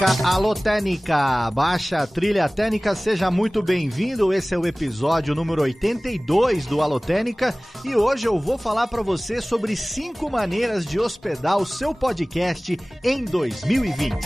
Técnica, alô Técnica, baixa trilha técnica, seja muito bem-vindo. Esse é o episódio número 82 do Alô Técnica e hoje eu vou falar para você sobre cinco maneiras de hospedar o seu podcast em 2020.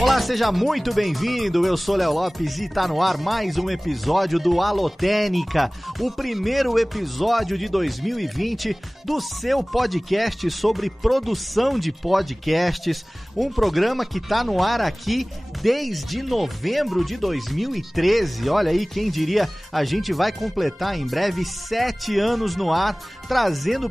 Olá, seja muito bem-vindo. Eu sou Léo Lopes e tá no ar mais um episódio do Alotênica, o primeiro episódio de 2020 do seu podcast sobre produção de podcasts, um programa que tá no ar aqui desde novembro de 2013. Olha aí, quem diria, a gente vai completar em breve sete anos no ar, trazendo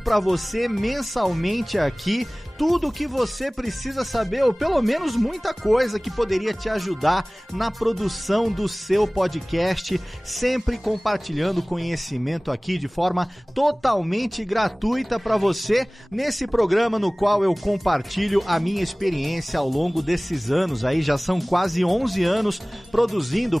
para você mensalmente aqui tudo o que você precisa saber, ou pelo menos muita coisa que poderia te ajudar na produção do seu podcast, sempre compartilhando conhecimento aqui de forma totalmente gratuita para você, nesse programa no qual eu compartilho a minha experiência ao longo desses anos, aí. Já são quase 11 anos produzindo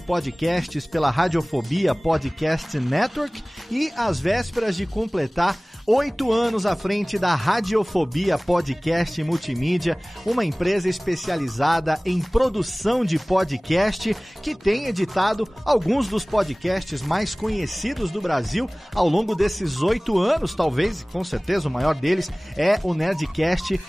podcasts pela Radiofobia Podcast Network e às vésperas de completar oito anos à frente da Radiofobia Podcast Multimídia, uma empresa especializada em produção de podcast que tem editado alguns dos podcasts mais conhecidos do Brasil ao longo desses oito anos, talvez, com certeza o maior deles é o Nerdcast,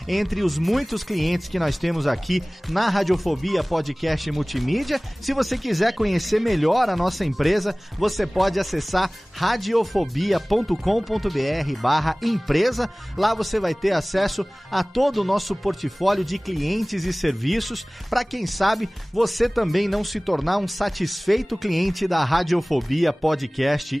entre os muitos clientes que nós temos aqui na Radiofobia Podcast Multimídia. Se você quiser conhecer melhor a nossa empresa, você pode acessar radiofobia.com.br barra empresa. Lá você vai ter acesso a todo o nosso portfólio de clientes e serviços para quem sabe você também não se tornar um satisfeito cliente da Radiofobia Podcast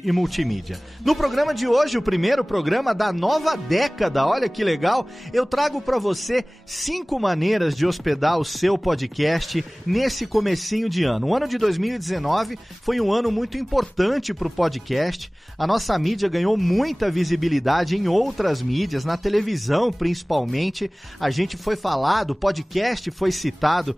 e Multimídia. No programa de hoje, o primeiro programa da nova década, olha que legal, eu trago para você cinco maneiras de hospedar o seu podcast nesse comecinho de ano. O ano de 2019 foi um ano muito importante para o podcast. A nossa mídia ganhou muita visibilidade em outras mídias, na televisão principalmente. A gente foi falado, o podcast foi citado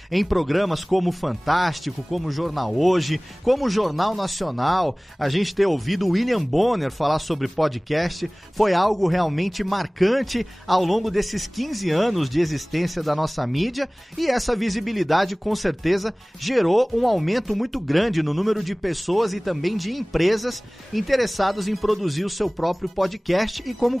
em programas como Fantástico, como Jornal Hoje, como Jornal Nacional. A gente ter ouvido William Bonner falar sobre podcast foi algo realmente marcante ao longo desses 15 anos de existência da nossa mídia e essa visibilidade com certeza gerou um aumento muito grande no número de pessoas e também de empresas interessadas em produzir o seu próprio podcast e como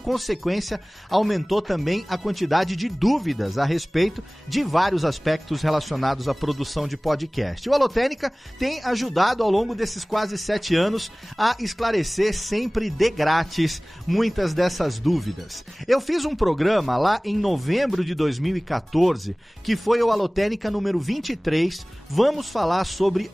consequência aumentou também a quantidade de dúvidas a respeito de vários aspectos relacionados à produção de podcast. O Alotênica tem ajudado ao longo desses quase sete anos a esclarecer sempre de grátis muitas dessas dúvidas. Eu fiz um programa lá em novembro de 2014 que foi o Alotênica número 23. Vamos falar sobre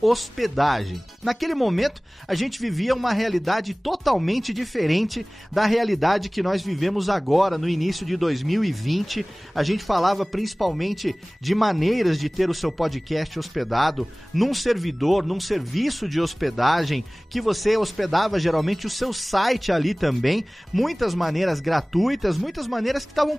hospedagem. Naquele momento, a gente vivia uma realidade totalmente diferente da realidade que nós vivemos agora, no início de 2020. A gente falava principalmente de maneiras de ter o seu podcast hospedado num servidor, num serviço de hospedagem, que você hospedava geralmente o seu site ali também. Muitas maneiras gratuitas, muitas maneiras que estavam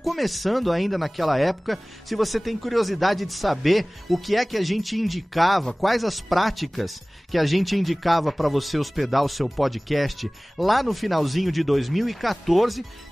começando ainda naquela época. Se você tem curiosidade de saber o que é que a gente indicava, quais as práticas que a gente indicava para você hospedar o seu podcast lá no finalzinho de 2014,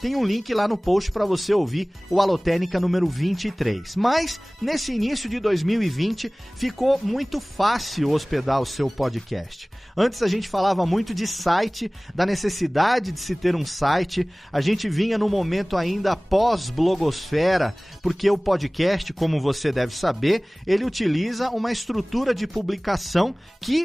tem um link lá no post para você ouvir o Alotênica número 23. Mas nesse início de 2020 ficou muito fácil hospedar o seu podcast. Antes a gente falava muito de site, da necessidade de se ter um site. A gente vinha no momento ainda pós-blogosfera, porque o podcast, como você deve saber, ele utiliza uma estrutura de publicação que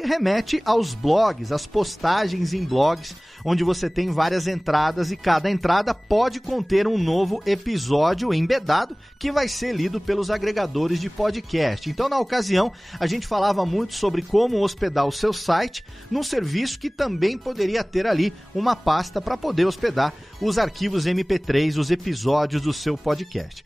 remete aos blogs, às postagens em blogs, onde você tem várias entradas e cada cada entrada pode conter um novo episódio embedado que vai ser lido pelos agregadores de podcast. Então, na ocasião, a gente falava muito sobre como hospedar o seu site num serviço que também poderia ter ali uma pasta para poder hospedar os arquivos MP3, os episódios do seu podcast.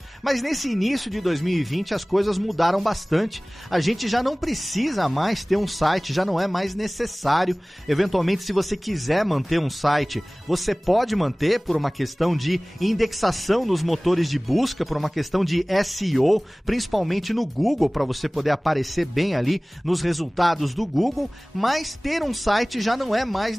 Mas nesse início de 2020 as coisas mudaram bastante. A gente já não precisa mais ter um site, já não é mais necessário. Eventualmente, se você quiser manter um site, você pode manter por uma questão de indexação nos motores de busca, por uma questão de SEO, principalmente no Google, para você poder aparecer bem ali nos resultados do Google. Mas ter um site já não é mais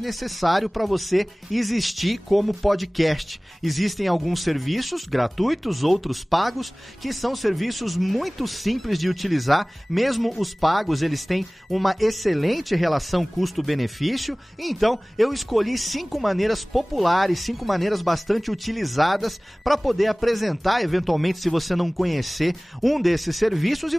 necessário para você existir como podcast. Existem alguns serviços gratuitos, outros pagos, que são serviços muito simples de utilizar. Mesmo os pagos, eles têm uma excelente relação custo-benefício. Então, eu escolhi cinco maneiras populares, cinco maneiras bastante utilizadas para poder apresentar, eventualmente, se você não conhecer um desses serviços e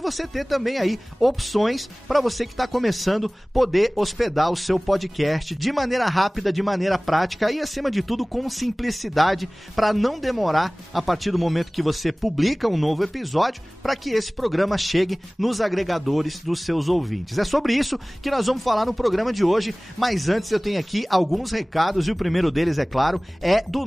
você ter também aí opções para você que está começando poder hospedar o seu podcast de maneira rápida, de maneira prática e, acima de tudo, com simplicidade para não demorar a partir do momento que você publica um novo episódio para que esse programa chegue nos agregadores dos seus ouvintes. É sobre isso que nós vamos falar no programa de hoje, mas antes eu tenho aqui alguns recados e o primeiro deles, é claro, é do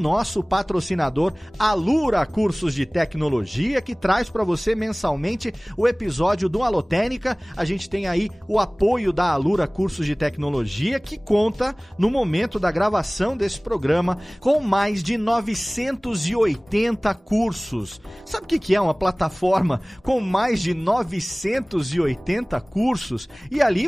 nosso patrocinador Alura Cursos de Tecnologia, que traz para você mensalmente o episódio do Alotênica. A gente tem aí o apoio da Alura Cursos de Tecnologia, que conta no momento da gravação desse programa com mais de 980 cursos. Sabe o que é uma plataforma com mais de 980 cursos? E ali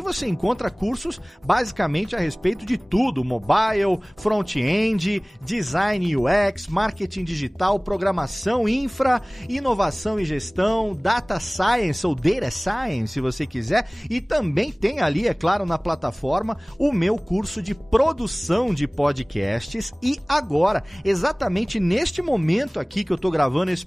você encontra cursos basicamente a respeito de tudo: mobile, front-end, design UX, marketing digital, programação, infra, inovação e gestão, data science ou data science, se você quiser. E também tem ali, é claro, na plataforma, o meu curso de produção de podcasts. E agora, exatamente neste momento aqui que eu tô gravando esse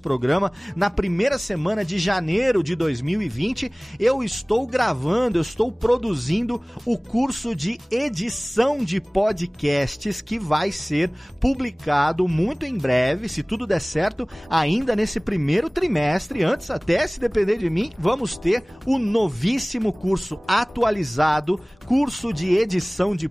programa, na primeira semana de janeiro de 2020, eu estou gravando, eu estou produzindo o curso de edição de podcasts que vai ser publicado muito em breve, se tudo der certo, ainda nesse primeiro trimestre. Antes, até se depender de mim, vamos ter o novíssimo curso atualizado, curso de edição de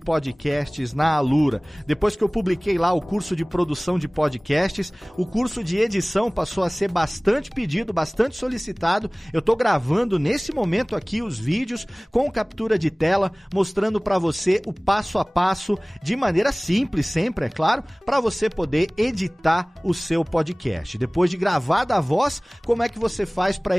podcasts na Alura. Depois que eu publiquei lá o curso de produção de podcasts, o curso de edição passou a ser bastante pedido, bastante solicitado. Eu estou gravando nesse momento aqui os vídeos com captura de tela, mostrando para você o passo a passo de maneira simples, sempre, é claro, para você poder editar o seu podcast. Depois de gravada a voz, como é que você faz para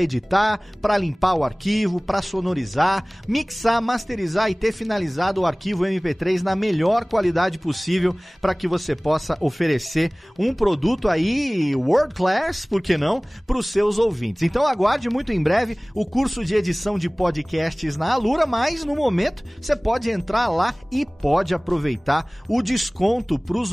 editar, para limpar o arquivo, para sonorizar, mixar, masterizar e ter finalizado o arquivo MP3 na melhor qualidade possível para que você possa oferecer um produto aí world class, por que não, para os seus ouvintes. Então aguarde muito em breve o curso de edição de podcasts na Alura, mas no momento você pode entrar lá e pode aproveitar o desconto para os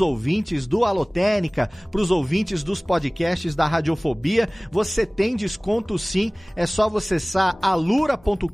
ouvintes do Alotênica, para os ouvintes dos podcasts da Radiofobia. Você tem desconto sim, é só você acessar alura.com.br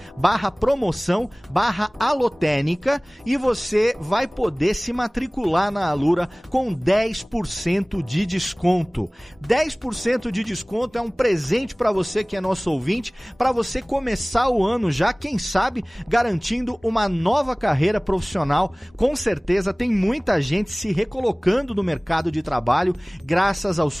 barra promoção barra alotênica e você vai poder se matricular na Alura com 10% de desconto. 10% de desconto é um presente para você que é nosso ouvinte, para você começar o ano já, quem sabe, garantindo uma nova carreira profissional. Com certeza tem muita gente se recolocando no mercado de trabalho graças aos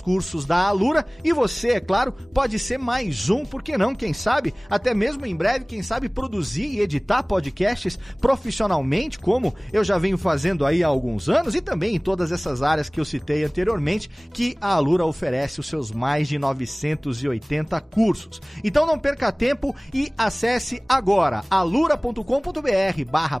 cursos da Alura e você, é claro, pode ser mais um, por que não, quem sabe, até mesmo em breve, quem sabe produzir e editar podcasts profissionalmente, como eu já venho fazendo aí há alguns anos e também em todas essas áreas que eu citei anteriormente, que a Alura oferece os seus mais de 980 cursos. Então não perca tempo e acesse agora alura.com.br barra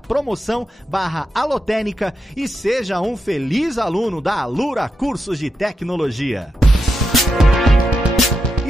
promoção barra alotênica e seja um feliz aluno da Alura Cursos de Tecnologia.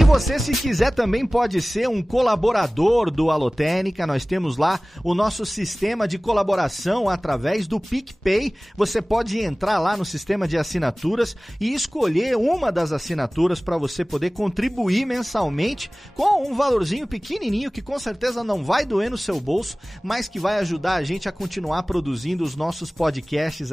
Você, se quiser, também pode ser um colaborador do Alotênica. Nós temos lá o nosso sistema de colaboração através do PicPay. Você pode entrar lá no sistema de assinaturas e escolher uma das assinaturas para você poder contribuir mensalmente com um valorzinho pequenininho que com certeza não vai doer no seu bolso, mas que vai ajudar a gente a continuar produzindo os nossos podcasts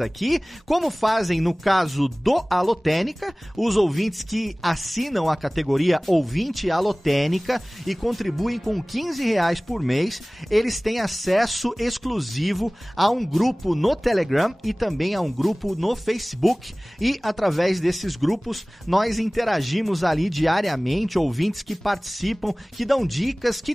aqui, como fazem no caso do Alotênica, os ouvintes que assinam a categoria ou ouvinte alotênica e contribuem com 15 reais por mês, eles têm acesso exclusivo a um grupo no Telegram e também a um grupo no Facebook. E através desses grupos nós interagimos ali diariamente, ouvintes que participam, que dão dicas, que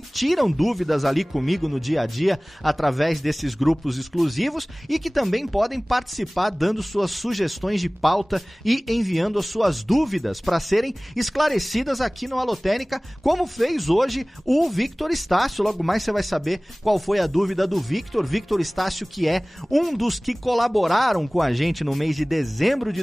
tiram dúvidas ali comigo no dia a dia através desses grupos exclusivos e que também podem participar dando suas sugestões de pauta e enviando as suas dúvidas para serem esclarecidas aqui no Alotênica, como fez hoje o Victor Estácio. Logo mais você vai saber qual foi a dúvida do Victor. Victor Estácio, que é um dos que colaboraram com a gente no mês de dezembro de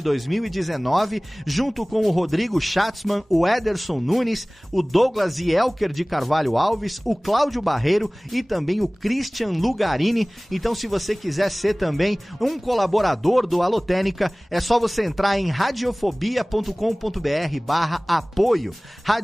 2019, junto com o Rodrigo Schatzman, o Ederson Nunes, o Douglas Elker de Carvalho Alves, o Cláudio Barreiro e também o Christian Lugarini. Então, se você quiser ser também um colaborador do Alotênica, é só você entrar em radiofobia.com.br barra apoio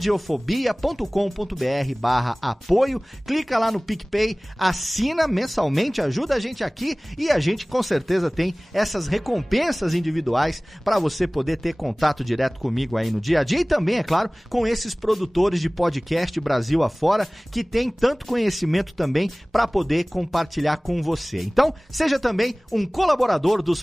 radiofobia.com.br barra apoio, clica lá no PicPay, assina mensalmente, ajuda a gente aqui e a gente com certeza tem essas recompensas individuais para você poder ter contato direto comigo aí no dia a dia e também, é claro, com esses produtores de podcast Brasil afora que tem tanto conhecimento também para poder compartilhar com você. Então, seja também um colaborador dos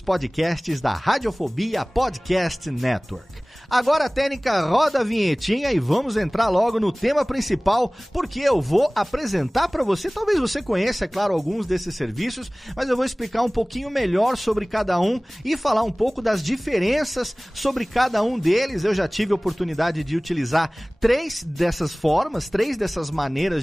podcasts da Radiofobia Podcast Network. Agora a técnica roda a vinhetinha e vamos entrar logo no tema principal, porque eu vou apresentar para você, talvez você conheça, é claro, alguns desses serviços, mas eu vou explicar um pouquinho melhor sobre cada um e falar um pouco das diferenças sobre cada um deles. Eu já tive a oportunidade de utilizar três dessas formas, três dessas maneiras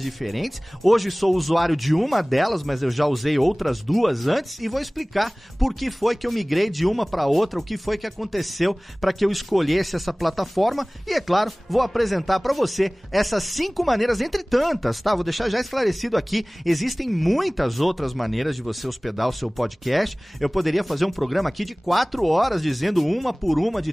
diferentes. Hoje sou usuário de uma delas, mas eu já usei outras duas antes e vou explicar por que foi que eu migrei de uma para outra, o que foi que aconteceu para que eu escolhesse essa plataforma e, é claro, vou apresentar para você essas cinco maneiras, entre tantas, tá? Vou deixar já esclarecido aqui. Existem muitas outras maneiras de você hospedar o seu podcast. Eu poderia fazer um programa aqui de quatro horas dizendo uma por uma de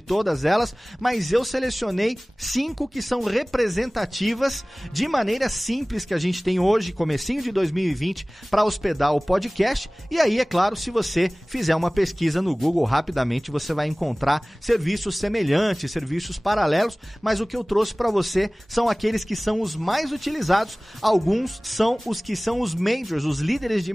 todas elas, mas eu selecionei cinco que são representativas de maneira simples que a gente tem hoje, comecinho de 2020, para hospedar o podcast. E aí, é claro, se você fizer uma pesquisa no Google rapidamente, você vai encontrar serviços semelhantes, serviços paralelos, mas o que eu trouxe para você são aqueles que são os mais utilizados. Alguns são os que são os majors, os líderes de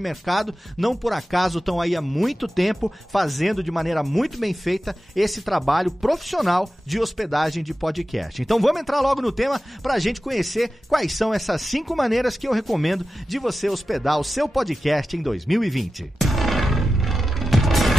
mercado, não por acaso estão aí há muito tempo fazendo de maneira muito bem feita esse trabalho profissional de hospedagem de podcast. Então vamos entrar logo no tema para a gente conhecer quais são essas cinco maneiras que eu recomendo de você hospedar o seu podcast em 2020.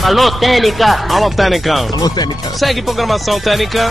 Alô, Técnica! Alô, Técnica! Alô, Técnica! Segue programação Técnica.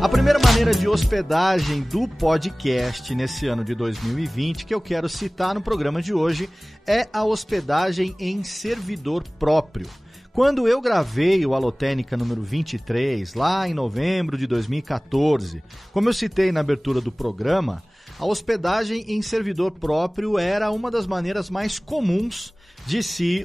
A primeira maneira de hospedagem do podcast nesse ano de 2020 que eu quero citar no programa de hoje é a hospedagem em servidor próprio. Quando eu gravei o Alotênica número 23, lá em novembro de 2014, como eu citei na abertura do programa, a hospedagem em servidor próprio era uma das maneiras mais comuns de se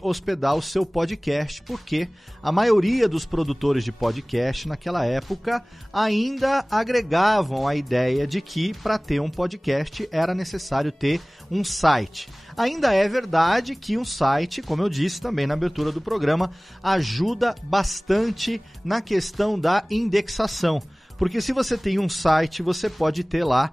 hospedar o seu podcast, porque a maioria dos produtores de podcast naquela época ainda agregavam a ideia de que para ter um podcast era necessário ter um site. Ainda é verdade que um site, como eu disse também na abertura do programa, ajuda bastante na questão da indexação. Porque se você tem um site, você pode ter lá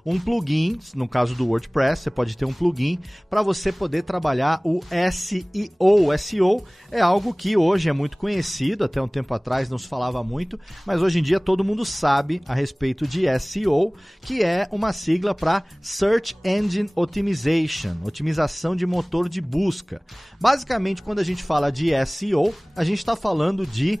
um plugin, no caso do WordPress, você pode ter um plugin para você poder trabalhar o SEO. SEO é algo que hoje é muito conhecido, até um tempo atrás não se falava muito, mas hoje em dia todo mundo sabe a respeito de SEO, que é uma sigla para Search Engine Optimization, otimização de motor de busca. Basicamente, quando a gente fala de SEO, a gente está falando de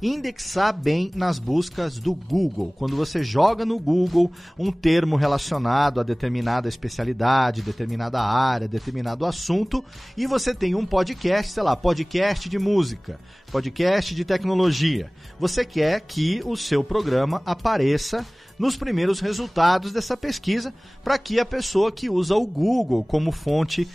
indexar bem nas buscas do Google. Quando quando você joga no Google um termo relacionado a determinada especialidade, determinada área, determinado assunto, e você tem um podcast, sei lá, podcast de música, podcast de tecnologia. Você quer que o seu programa apareça nos primeiros resultados dessa pesquisa, para que a pessoa que usa o Google como fonte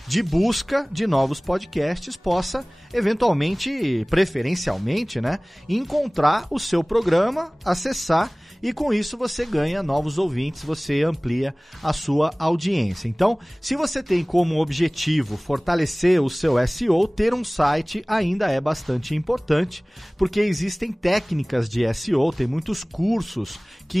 de busca de novos podcasts possa eventualmente, preferencialmente, né, encontrar o seu programa, acessar e com isso você ganha novos ouvintes, você amplia a sua audiência. Então, se você tem como objetivo fortalecer o seu SEO, ter um site ainda é bastante importante, porque existem técnicas de SEO, tem muitos cursos que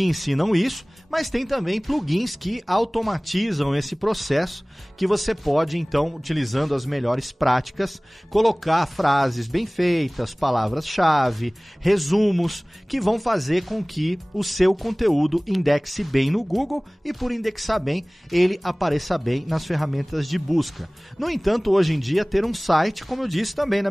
ensinam isso mas tem também plugins que automatizam esse processo, que você pode então, utilizando as melhores práticas, colocar frases bem feitas, palavras-chave, resumos, que vão fazer com que o seu conteúdo indexe bem no Google e por indexar bem, ele apareça bem nas ferramentas de busca. No entanto, hoje em dia ter um site, como eu disse também na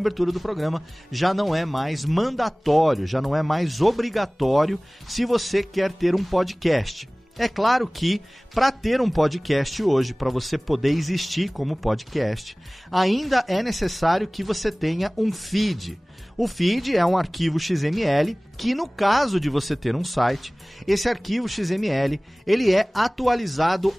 abertura do programa, já não é mais mandatório, já não é mais obrigatório se você quer ter um podcast. É claro que para ter um podcast hoje, para você poder existir como podcast, ainda é necessário que você tenha um feed. O feed é um arquivo XML que no caso de você ter um site, esse arquivo XML, ele é atualizado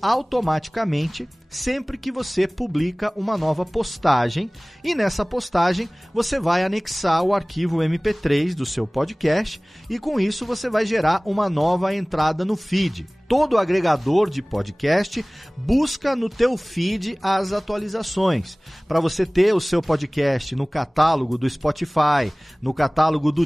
automaticamente sempre que você publica uma nova postagem e nessa postagem você vai anexar o arquivo MP3 do seu podcast e com isso você vai gerar uma nova entrada no feed. Todo agregador de podcast busca no teu feed as atualizações para você ter o seu podcast no catálogo do Spotify, no catálogo do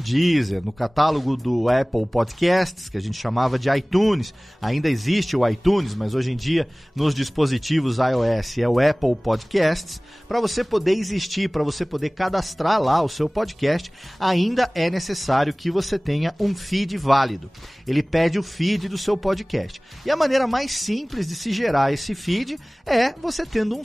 Deezer, no catálogo do Apple Podcasts, que a gente chamava de iTunes. Ainda existe o iTunes, mas hoje em dia nos dispositivos iOS é o Apple Podcasts. Para você poder existir, para você poder cadastrar lá o seu podcast, ainda é necessário que você tenha um feed válido. Ele pede o feed do seu podcast. E a maneira mais simples de se gerar esse feed é você tendo um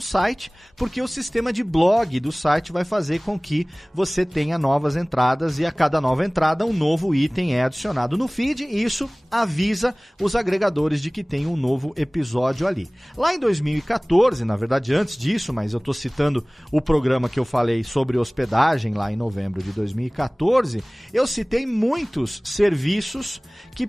site, porque o sistema de blog do site vai fazer com que você tenha novas entradas e a cada nova entrada um novo item é adicionado no feed e isso avisa os agregadores de que tem um novo episódio ali. Lá em 2014, na verdade antes disso, mas eu estou citando o programa que eu falei sobre hospedagem lá em novembro de 2014, eu citei muitos serviços que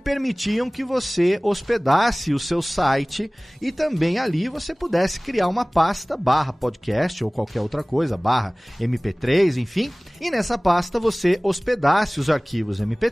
permitiam que você hospedasse o seu site e também ali você pudesse criar uma pasta barra podcast ou qualquer outra coisa, barra MP3, enfim, e nessa pasta você hospedasse os arquivos MP3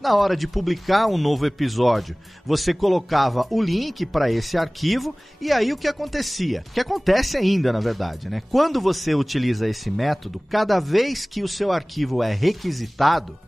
na hora de publicar um novo episódio, você colocava o link para esse arquivo e aí o que acontecia? O que acontece ainda, na verdade, né? Quando você utiliza esse método, cada vez que o seu arquivo é requisitado,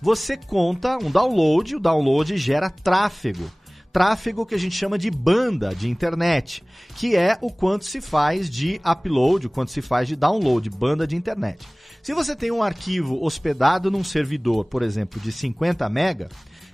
você conta um download, o download gera tráfego tráfego que a gente chama de banda de internet, que é o quanto se faz de upload, o quanto se faz de download, banda de internet. Se você tem um arquivo hospedado num servidor, por exemplo, de 50 mega,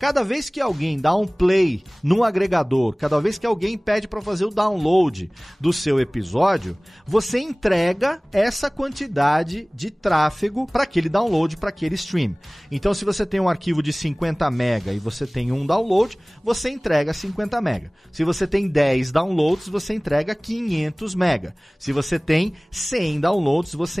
Cada vez que alguém dá um play num agregador, cada vez que alguém pede para fazer o download do seu episódio, você entrega essa quantidade de tráfego para aquele download, para aquele stream. Então, se você tem um arquivo de 50 mega e você tem um download, você entrega 50 mega. Se você tem 10 downloads, você entrega 500 mega. Se você tem 100 downloads, você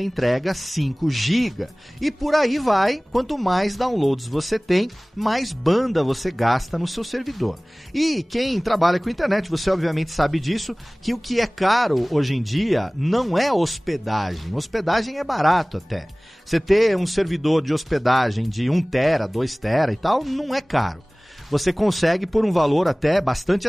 entrega 5 GB. E por aí vai, quanto mais downloads você tem, mais banda você gasta no seu servidor. E quem trabalha com internet, você obviamente sabe disso, que o que é caro hoje em dia não é hospedagem. Hospedagem é barato até. Você ter um servidor de hospedagem de 1 tera, 2 tera e tal, não é caro você consegue por um valor até bastante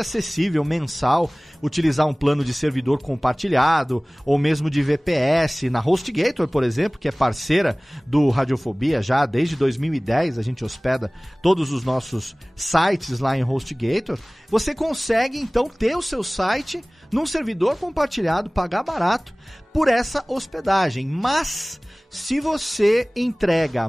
acessível mensal utilizar um plano de servidor compartilhado ou mesmo de VPS na HostGator, por exemplo, que é parceira do Radiofobia já desde 2010, a gente hospeda todos os nossos sites lá em HostGator. Você consegue então ter o seu site num servidor compartilhado, pagar barato por essa hospedagem. Mas se você entrega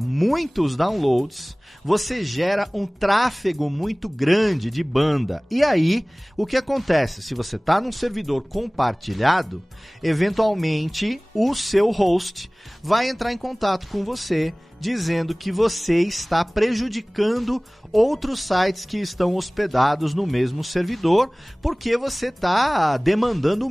muitos downloads, você gera um tráfego muito grande de banda. E aí, o que acontece? Se você está num servidor compartilhado, eventualmente o seu host vai entrar em contato com você dizendo que você está prejudicando outros sites que estão hospedados no mesmo servidor, porque você está demandando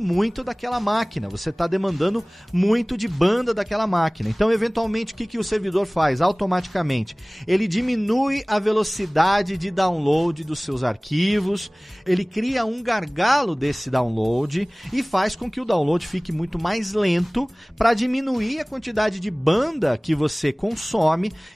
muito daquela máquina, você está demandando muito de banda daquela máquina. Então, eventualmente, o que, que o servidor faz? Automaticamente, ele diminui a velocidade de download dos seus arquivos, ele cria um gargalo desse download e faz com que o download fique muito mais lento para diminuir a quantidade de banda que você consome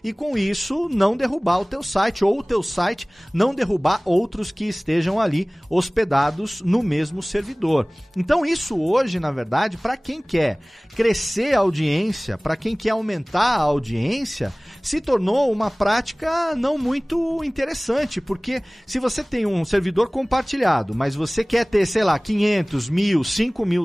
e com isso não derrubar o teu site ou o teu site, não derrubar outros que estejam ali hospedados no mesmo servidor. Então, isso hoje, na verdade, para quem quer crescer a audiência, para quem quer aumentar a audiência, se tornou uma prática não muito interessante, porque se você tem um servidor compartilhado, mas você quer ter, sei lá, 500, mil, 5 mil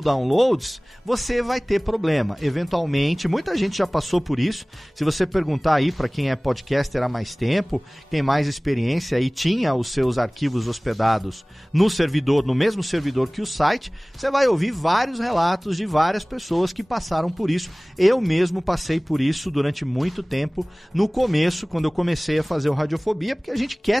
downloads, você vai ter problema. Eventualmente, muita gente já passou por isso. Se você perguntar aí para quem é podcaster há mais tempo, tem mais experiência e tinha os seus arquivos hospedados no servidor, no mesmo servidor que o site, você vai ouvir vários relatos de várias pessoas que passaram por isso. Eu mesmo passei por isso durante muito tempo no começo, quando eu comecei a fazer o Radiofobia, porque a gente quer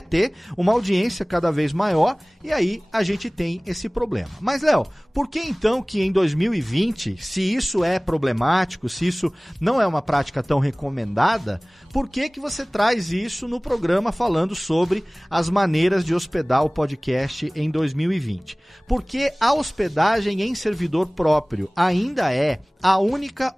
ter uma audiência cada vez maior e aí a gente tem esse problema. Mas, Léo, por que então que em 2020, se isso é problemático, se isso não é uma prática tão recomendada, por que que você traz isso no programa falando sobre as maneiras de hospedar o podcast em 2020? Porque a hospedagem em servidor próprio ainda é a única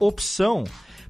opção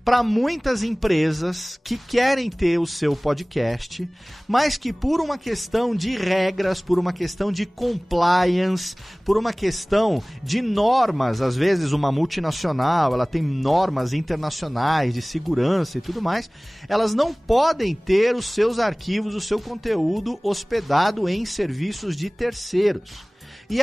para muitas empresas que querem ter o seu podcast, mas que por uma questão de regras, por uma questão de compliance, por uma questão de normas, às vezes uma multinacional, ela tem normas internacionais de segurança e tudo mais, elas não podem ter os seus arquivos, o seu conteúdo hospedado em serviços de terceiros. E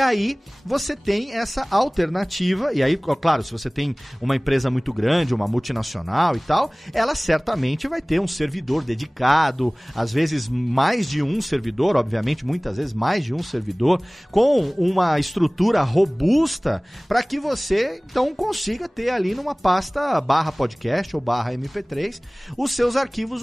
aí você tem essa alternativa, e aí, claro, se você tem uma empresa muito grande, uma multinacional e tal, ela certamente vai ter um servidor dedicado, às vezes mais de um servidor, obviamente, muitas vezes mais de um servidor, com uma estrutura robusta para que você então consiga ter ali numa pasta barra podcast ou barra MP3 os seus arquivos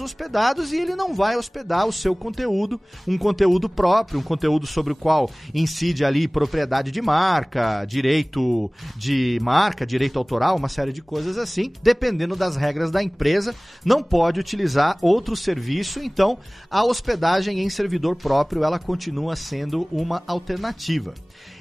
hospedados e ele não vai hospedar o seu conteúdo, um conteúdo próprio, um conteúdo sobre o qual incide ali propriedade de marca, direito de marca, direito autoral, uma série de coisas assim. Dependendo das regras da empresa, não pode utilizar outro serviço, então a hospedagem em servidor próprio ela continua sendo uma alternativa.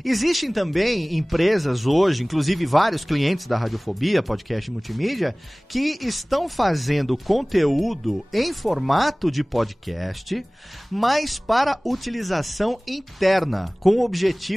Existem também empresas hoje, inclusive vários clientes da Radiofobia, podcast multimídia, que estão fazendo conteúdo em formato de podcast, mas para utilização interna, com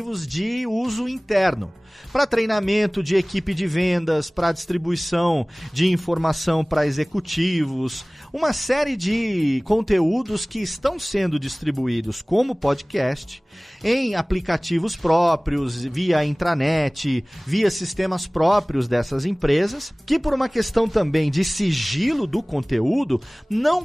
objetivos de uso interno para treinamento de equipe de vendas, para distribuição de informação para executivos, uma série de conteúdos que estão sendo distribuídos como podcast em aplicativos próprios, via intranet, via sistemas próprios dessas empresas, que por uma questão também de sigilo do conteúdo, não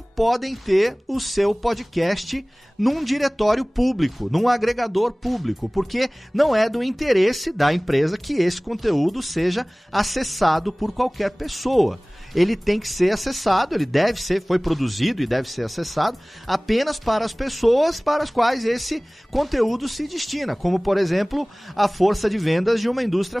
podem ter o seu podcast num diretório público, num agregador público, porque não é do interesse da empresa que esse conteúdo seja acessado por qualquer pessoa ele tem que ser acessado, ele deve ser, foi produzido e deve ser acessado apenas para as pessoas para as quais esse conteúdo se destina, como por exemplo a força de vendas de uma indústria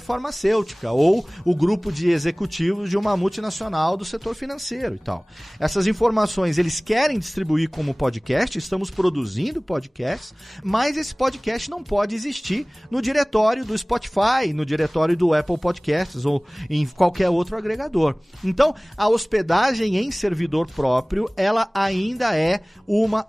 farmacêutica ou o grupo de executivos de uma multinacional do setor financeiro e tal. Essas informações eles querem distribuir como podcast, estamos produzindo podcasts, mas esse podcast não pode existir no diretório do Spotify, no diretório do Apple Podcasts ou em qualquer outro agregador. Então, a hospedagem em servidor próprio, ela ainda é uma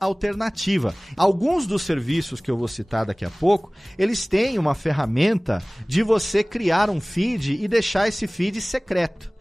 alternativa. Alguns dos serviços que eu vou citar daqui a pouco, eles têm uma ferramenta de você criar um feed e deixar esse feed secreto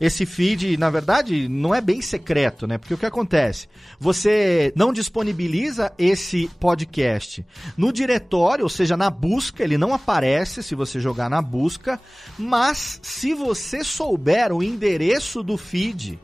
esse feed, na verdade, não é bem secreto, né? Porque o que acontece? Você não disponibiliza esse podcast no diretório, ou seja, na busca, ele não aparece se você jogar na busca, mas se você souber o endereço do feed,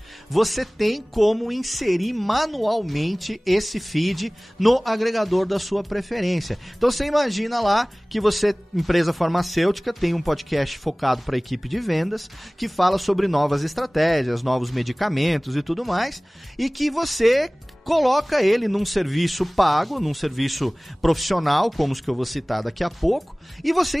você tem como inserir manualmente esse feed no agregador da sua preferência. Então você imagina lá que você, empresa farmacêutica, tem um podcast focado para a equipe de vendas que fala sobre novas estratégias, novos medicamentos e tudo mais, e que você coloca ele num serviço pago, num serviço profissional, como os que eu vou citar daqui a pouco, e você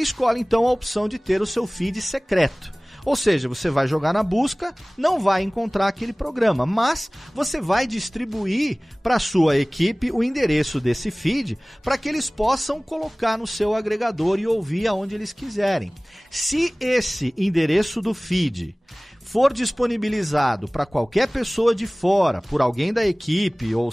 escolhe então a opção de ter o seu feed secreto. Ou seja, você vai jogar na busca, não vai encontrar aquele programa, mas você vai distribuir para sua equipe o endereço desse feed para que eles possam colocar no seu agregador e ouvir aonde eles quiserem. Se esse endereço do feed for disponibilizado para qualquer pessoa de fora, por alguém da equipe ou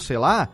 sei lá,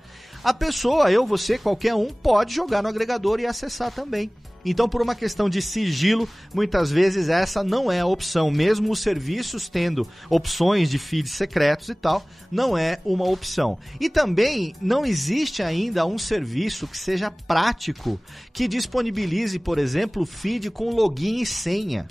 a pessoa, eu, você, qualquer um, pode jogar no agregador e acessar também. Então, por uma questão de sigilo, muitas vezes essa não é a opção. Mesmo os serviços tendo opções de feeds secretos e tal, não é uma opção. E também não existe ainda um serviço que seja prático que disponibilize, por exemplo, feed com login e senha.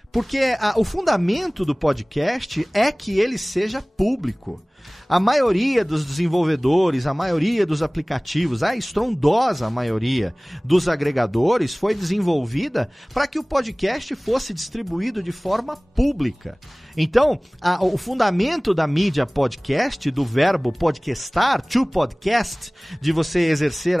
Porque a, o fundamento do podcast é que ele seja público. A maioria dos desenvolvedores, a maioria dos aplicativos, a estrondosa maioria dos agregadores foi desenvolvida para que o podcast fosse distribuído de forma pública. Então, a, o fundamento da mídia podcast, do verbo podcastar, to podcast, de você exercer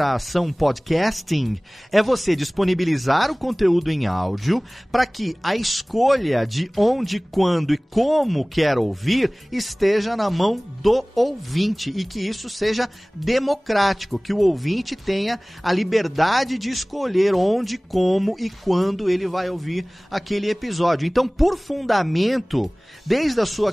a ação podcasting, é você disponibilizar o conteúdo em áudio para que a escolha de onde, quando e como quer ouvir esteja na mão do ouvinte e que isso seja democrático, que o ouvinte tenha a liberdade de escolher onde, como e quando ele vai ouvir aquele episódio. Então, por fundamento, desde a sua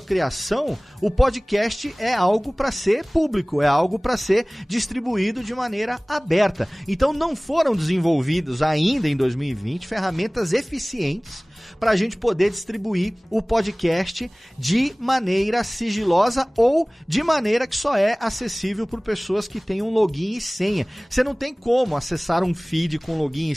criação, o podcast é algo para ser público, é algo para ser distribuído de maneira aberta. Então, não foram desenvolvidos ainda em 2020 ferramentas eficientes para a gente poder distribuir o podcast de maneira sigilosa ou de maneira que só é acessível por pessoas que têm um login e senha. Você não tem como acessar um feed com login e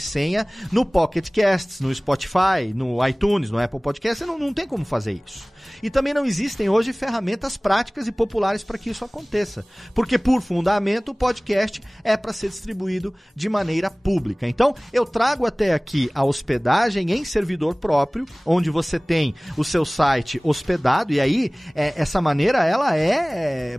senha no Pocket Casts, no Spotify, no iTunes, no Apple Podcast. Você não, não tem como fazer isso. E também não existem hoje ferramentas práticas e populares para que isso aconteça. Porque, por fundamento, o podcast é para ser distribuído de maneira pública. Então, eu trago até aqui a hospedagem em servidor próprio, onde você tem o seu site hospedado, e aí é, essa maneira ela é, é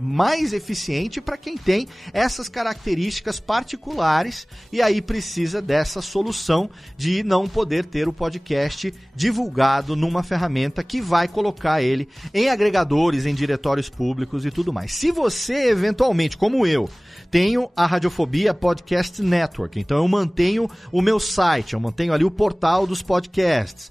mais eficiente para quem tem essas características particulares e aí precisa dessa solução de não poder ter o podcast divulgado numa ferramenta que vai colocar ele ele em agregadores, em diretórios públicos e tudo mais. Se você, eventualmente, como eu, tenho a Radiofobia Podcast Network, então eu mantenho o meu site, eu mantenho ali o portal dos podcasts.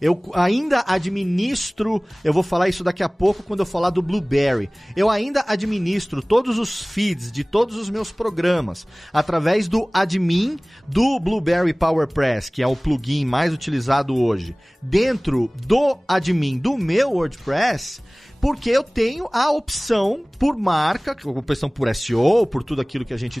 Eu ainda administro, eu vou falar isso daqui a pouco quando eu falar do Blueberry. Eu ainda administro todos os feeds de todos os meus programas através do admin do Blueberry PowerPress, que é o plugin mais utilizado hoje. Dentro do admin do meu WordPress, porque eu tenho a opção por marca, opção por SEO, por tudo aquilo que a gente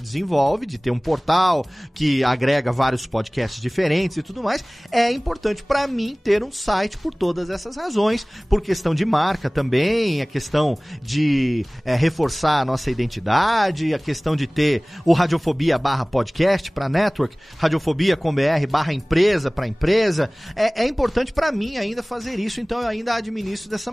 desenvolve, de ter um portal que agrega vários podcasts diferentes e tudo mais. É importante para mim ter um site por todas essas razões, por questão de marca também, a questão de é, reforçar a nossa identidade, a questão de ter o Radiofobia barra podcast para network, Radiofobia com BR barra empresa para empresa. É, é importante para mim ainda fazer isso, então eu ainda administro dessa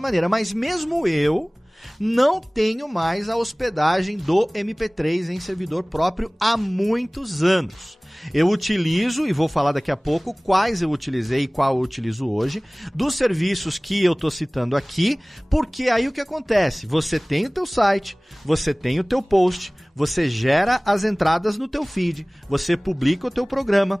maneira. Mas mesmo eu não tenho mais a hospedagem do MP3 em servidor próprio há muitos anos. Eu utilizo, e vou falar daqui a pouco, quais eu utilizei e qual eu utilizo hoje, dos serviços que eu estou citando aqui, porque aí o que acontece? Você tem o teu site, você tem o teu post, você gera as entradas no teu feed, você publica o teu programa,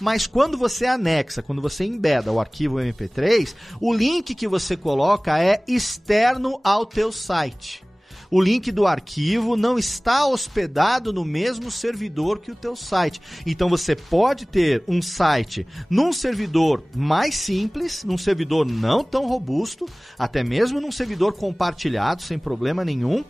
mas quando você anexa, quando você embeda o arquivo MP3, o link que você coloca é externo ao teu site o link do arquivo não está hospedado no mesmo servidor que o teu site. Então você pode ter um site num servidor mais simples, num servidor não tão robusto, até mesmo num servidor compartilhado sem problema nenhum,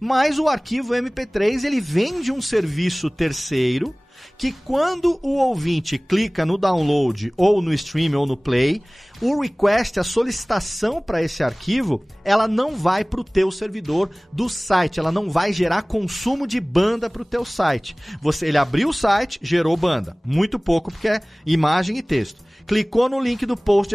mas o arquivo MP3 ele vem de um serviço terceiro que quando o ouvinte clica no download ou no stream ou no play, o request, a solicitação para esse arquivo, ela não vai para o teu servidor do site, ela não vai gerar consumo de banda para o teu site. Você, ele abriu o site, gerou banda, muito pouco porque é imagem e texto. Clicou no link do post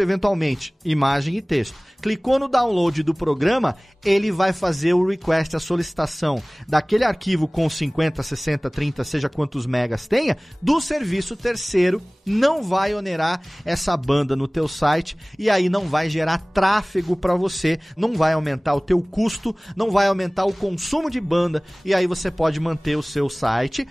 eventualmente, imagem e texto. Clicou no download do programa, ele vai fazer o request, a solicitação daquele arquivo com 50, 60, 30, seja quantos megas tenha, do serviço terceiro, não vai onerar essa banda no teu site e aí não vai gerar tráfego para você, não vai aumentar o teu custo, não vai aumentar o consumo de banda e aí você pode manter o seu site,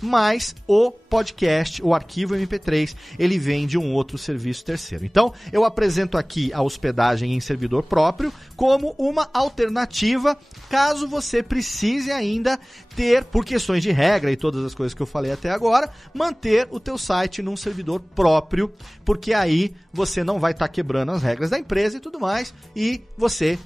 mas o podcast, o arquivo MP3, ele vem de um outro serviço terceiro. Então, eu apresento aqui a hospedagem em servidor próprio como uma alternativa caso você precise ainda ter, por questões de regra e todas as coisas que eu falei até agora, manter o teu site num servidor próprio, porque aí você não vai estar tá quebrando as regras da empresa e tudo mais, e você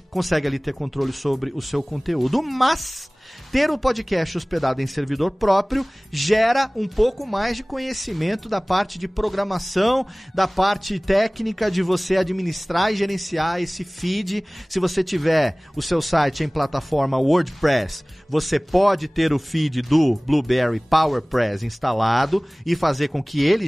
consegue ali ter controle sobre o seu conteúdo, mas ter o podcast hospedado em servidor próprio gera um pouco mais de conhecimento da parte de programação, da parte técnica de você administrar e gerenciar esse feed. Se você tiver o seu site em plataforma WordPress, você pode ter o feed do Blueberry PowerPress instalado e fazer com que ele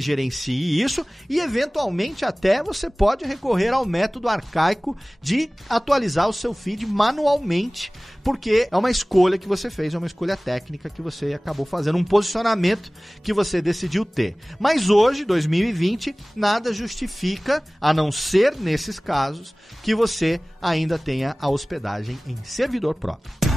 gerencie isso e eventualmente até você pode recorrer ao método arcaico de atualizar o seu feed manualmente, porque é uma escolha que você fez, é uma escolha técnica que você acabou fazendo, um posicionamento que você decidiu ter. Mas hoje, 2020, nada justifica, a não ser nesses casos, que você ainda tenha a hospedagem em servidor próprio.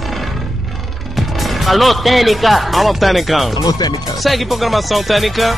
Alô, Técnica! Alô, Técnica! Alô, Técnica! Segue programação Técnica!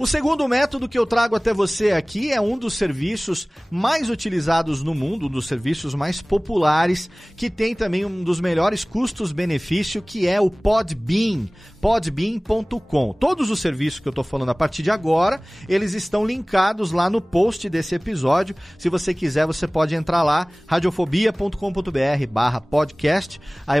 O segundo método que eu trago até você aqui é um dos serviços mais utilizados no mundo, um dos serviços mais populares, que tem também um dos melhores custos-benefício, que é o Podbean podbean.com. Todos os serviços que eu estou falando a partir de agora, eles estão linkados lá no post desse episódio. Se você quiser, você pode entrar lá, radiofobia.com.br barra podcast. Aí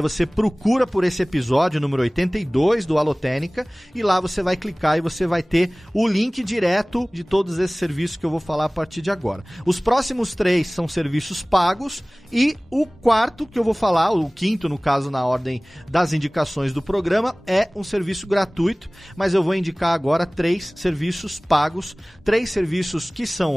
você procura por esse episódio número 82 do Alotênica e lá você vai clicar e você vai ter o link direto de todos esses serviços que eu vou falar a partir de agora. Os próximos três são serviços pagos e o quarto que eu vou falar, o quinto no caso na ordem das indicações do programa, é um serviço gratuito, mas eu vou indicar agora três serviços pagos, três serviços que são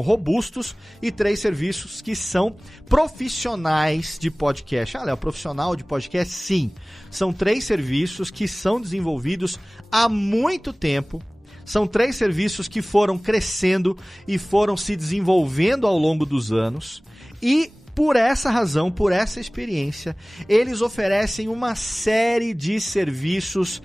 robustos e três serviços que são profissionais de podcast. Ah, Léo, profissional de podcast? Sim. São três serviços que são desenvolvidos há muito tempo são três serviços que foram crescendo e foram se desenvolvendo ao longo dos anos. E por essa razão, por essa experiência, eles oferecem uma série de serviços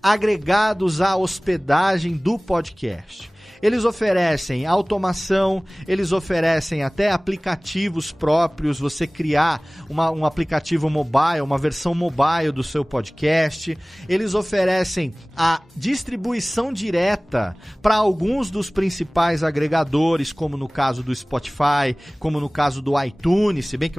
agregados à hospedagem do podcast. Eles oferecem automação, eles oferecem até aplicativos próprios, você criar uma, um aplicativo mobile, uma versão mobile do seu podcast. Eles oferecem a distribuição direta para alguns dos principais agregadores, como no caso do Spotify, como no caso do iTunes, se bem que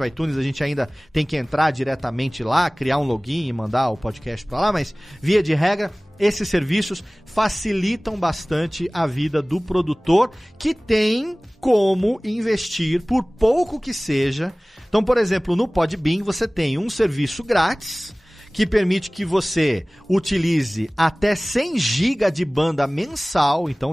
o iTunes a gente ainda tem que entrar diretamente lá, criar um login e mandar o podcast para lá, mas via de regra esses serviços facilitam bastante a vida do produtor que tem como investir por pouco que seja. Então, por exemplo, no Podbean você tem um serviço grátis que permite que você utilize até 100 GB de banda mensal. Então,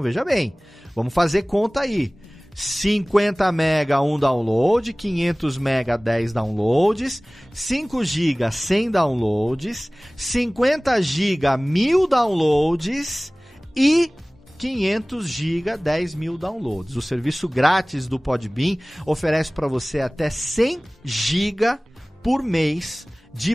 veja bem, vamos fazer conta aí. 50 mega um download, 500 mega 10 downloads, 5 GB 100 downloads, 50 GB 1000 downloads e 500 GB 10 mil downloads. O serviço grátis do Podbean oferece para você até 100 GB por mês de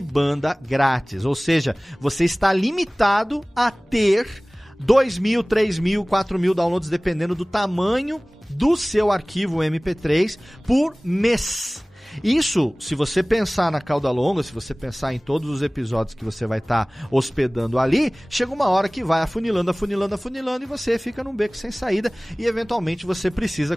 banda grátis. Ou seja, você está limitado a ter 2 mil, 3 mil, 4 mil downloads, dependendo do tamanho do seu arquivo MP3 por mês. Isso, se você pensar na cauda longa, se você pensar em todos os episódios que você vai estar tá hospedando ali, chega uma hora que vai afunilando, afunilando, afunilando e você fica num beco sem saída e eventualmente você precisa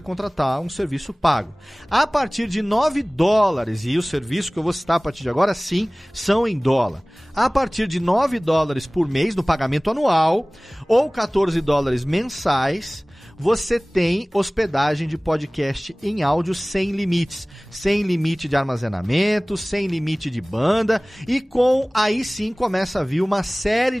contratar um serviço pago. A partir de 9 dólares, e o serviço que eu vou citar a partir de agora, sim, são em dólar. A partir de 9 dólares por mês no pagamento anual ou 14 dólares mensais, você tem hospedagem de podcast em áudio sem limites, sem limite de armazenamento, sem limite de banda e com aí sim começa a vir uma série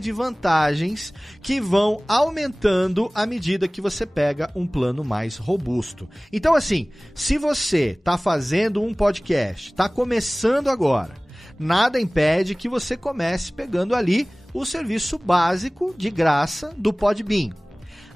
de vantagens que vão aumentando à medida que você pega um plano mais robusto. Então assim, se você está fazendo um podcast, está começando agora, nada impede que você comece pegando ali o serviço básico de graça do Podbean.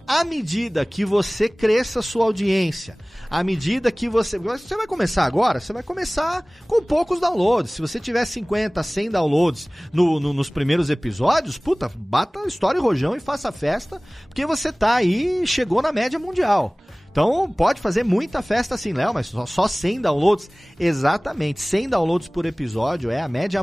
À medida que você cresça a sua audiência, à medida que você. Você vai começar agora? Você vai começar com poucos downloads. Se você tiver 50, 100 downloads no, no, nos primeiros episódios, puta, bata a história e rojão e faça festa, porque você tá aí chegou na média mundial. Então pode fazer muita festa assim, Léo, mas só, só 100 downloads? Exatamente, 100 downloads por episódio é a média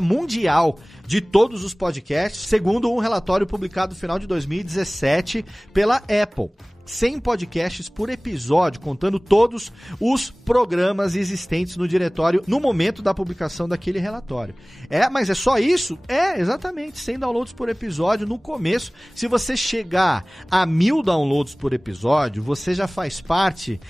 mundial de todos os podcasts, segundo um relatório publicado no final de 2017 pela Apple. 100 podcasts por episódio, contando todos os programas existentes no diretório no momento da publicação daquele relatório. É, mas é só isso? É, exatamente, 100 downloads por episódio no começo. Se você chegar a mil downloads por episódio, você já faz parte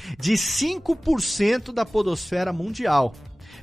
de 5% da podosfera mundial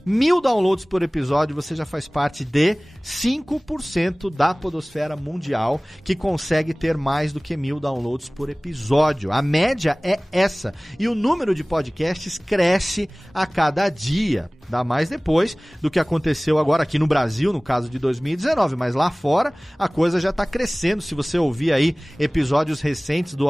mil downloads por episódio, você já faz parte de 5% da podosfera mundial que consegue ter mais do que mil downloads por episódio. A média é essa. E o número de podcasts cresce a cada dia. Dá mais depois do que aconteceu agora aqui no Brasil, no caso de 2019, mas lá fora a coisa já está crescendo. Se você ouvir aí episódios recentes do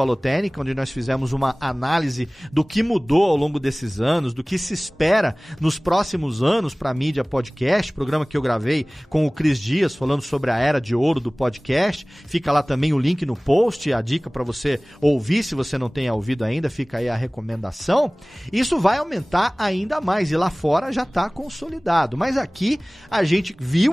Alotênica, onde nós fizemos uma análise do que mudou ao longo desses anos, do que se espera nos próximos anos para a mídia podcast, programa que eu gravei com o Cris Dias falando sobre a era de ouro do podcast. Fica lá também o link no post, a dica para você ouvir se você não tenha ouvido ainda, fica aí a recomendação. Isso vai aumentar ainda mais e lá fora já está consolidado. Mas aqui a gente viu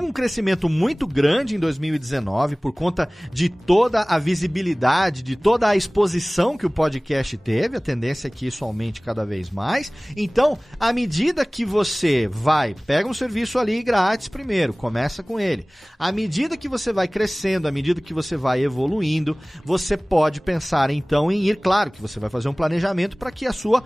um crescimento muito grande em 2019 por conta de toda a visibilidade, de toda a exposição que o podcast teve. A tendência é que isso aumente cada vez mais. Então, à medida que você vai, pega um serviço ali grátis primeiro, começa com ele. À medida que você vai crescendo, à medida que você vai evoluindo, você pode pensar então em ir, claro que você vai fazer um planejamento para que a sua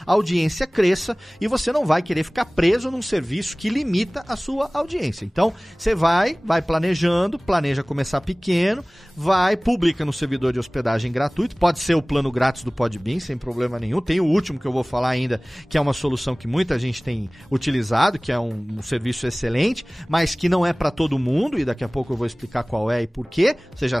audiência cresça e você não vai querer ficar preso num serviço que limita a sua audiência. Então, você vai, vai planejando, planeja começar pequeno, vai, publica no servidor de hospedagem gratuito, pode ser o plano grátis do Podbean, sem problema nenhum. Tem o último que eu vou falar ainda, que é uma solução que muita gente tem utilizado, que é um, um serviço excelente, mas que não é para todo mundo, e daqui a pouco eu vou explicar qual é e por quê. Você já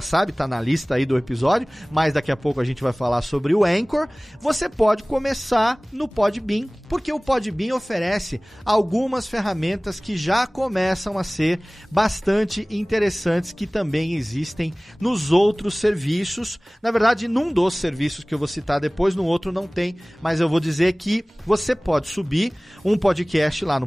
sabe, tá na lista aí do episódio, mas daqui a pouco a gente vai falar sobre o Anchor. Você pode começar no Podbean, porque o Podbean oferece alguns algumas ferramentas que já começam a ser bastante interessantes que também existem nos outros serviços. Na verdade, num dos serviços que eu vou citar depois, no outro não tem, mas eu vou dizer que você pode subir um podcast lá no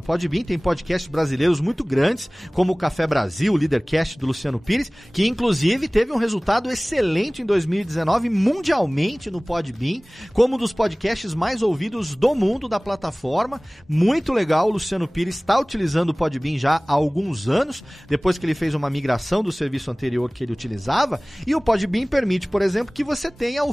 Podbean, tem podcasts brasileiros muito grandes, como o Café Brasil, o Leadercast do Luciano Pires, que inclusive teve um resultado excelente em 2019 mundialmente no Podbean, como um dos podcasts mais ouvidos do mundo da plataforma. Muito legal, Luciano Luciano Pires está utilizando o Podbean já há alguns anos, depois que ele fez uma migração do serviço anterior que ele utilizava. E o Podbean permite, por exemplo, que você tenha o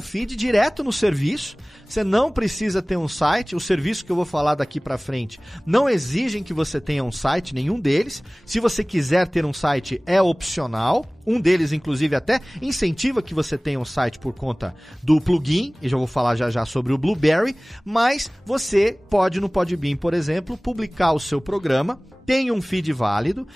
feed direto no serviço. Você não precisa ter um site. O serviço que eu vou falar daqui para frente não exigem que você tenha um site, nenhum deles. Se você quiser ter um site, é opcional. Um deles, inclusive, até incentiva que você tenha um site por conta do plugin, e já vou falar já já sobre o Blueberry, mas você pode no Podbean, por exemplo, publicar o seu programa tem um feed válido.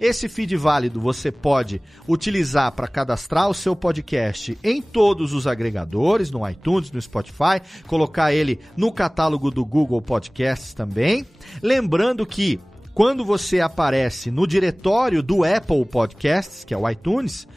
Esse feed válido você pode utilizar para cadastrar o seu podcast em todos os agregadores, no iTunes, no Spotify, colocar ele no catálogo do Google Podcasts também. Lembrando que quando você aparece no diretório do Apple Podcasts, que é o iTunes,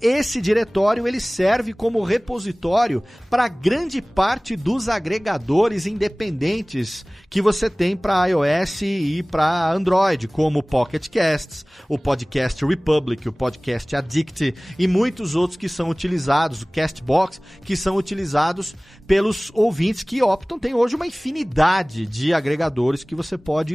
esse diretório ele serve como repositório para grande parte dos agregadores independentes que você tem para iOS e para Android, como o Pocket Casts, o Podcast Republic, o Podcast Addict e muitos outros que são utilizados, o Castbox, que são utilizados pelos ouvintes que optam. Tem hoje uma infinidade de agregadores que você pode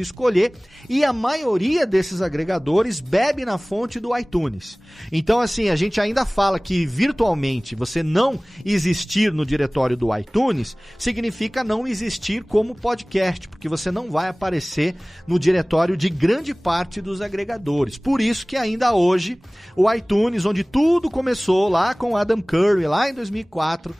escolher e a maioria desses agregadores bebe na fonte do iTunes. Então, assim, a gente ainda ainda fala que virtualmente você não existir no diretório do iTunes significa não existir como podcast, porque você não vai aparecer no diretório de grande parte dos agregadores. Por isso que ainda hoje o iTunes, onde tudo começou lá com Adam Curry, lá em 2004,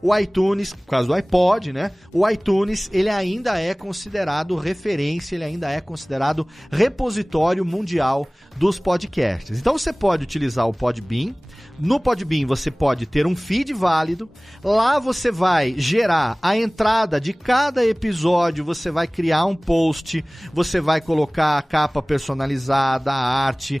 o iTunes, por causa do iPod, né? O iTunes, ele ainda é considerado referência, ele ainda é considerado repositório mundial dos podcasts. Então você pode utilizar o Podbean. No Podbean você pode ter um feed válido. Lá você vai gerar a entrada de cada episódio, você vai criar um post, você vai colocar a capa personalizada, a arte.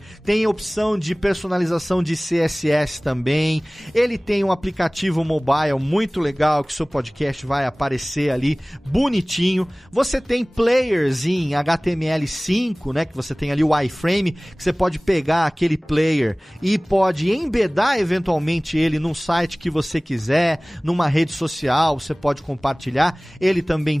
Tem opção de personalização de CSS também. Ele tem um aplicativo mobile muito legal que seu podcast vai aparecer ali bonitinho. Você tem players em HTML5, né, que você tem ali o iframe, que você pode pegar aquele player e pode embedar eventualmente ele num site que você quiser, numa rede social, você pode compartilhar. Ele também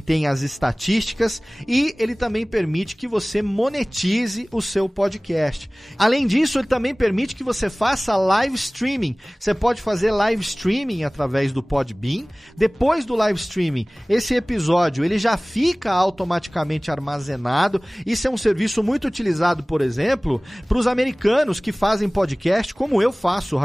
tem as estatísticas e ele também permite que você monetize o seu podcast. Além disso, ele também permite que você faça live streaming. Você pode fazer live streaming através do Podbean. Depois do live streaming, esse episódio ele já fica automaticamente armazenado. Isso é um serviço muito utilizado, por exemplo, para os americanos que fazem podcast, como eu faço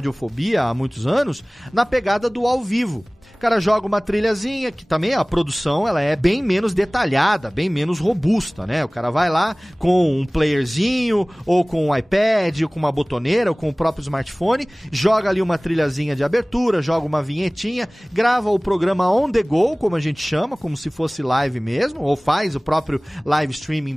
Radiofobia há muitos anos, na pegada do ao vivo. O cara joga uma trilhazinha, que também a produção ela é bem menos detalhada, bem menos robusta, né? O cara vai lá com um playerzinho, ou com um iPad, ou com uma botoneira, ou com o próprio smartphone, joga ali uma trilhazinha de abertura, joga uma vinhetinha, grava o programa on the go, como a gente chama, como se fosse live mesmo, ou faz o próprio live streaming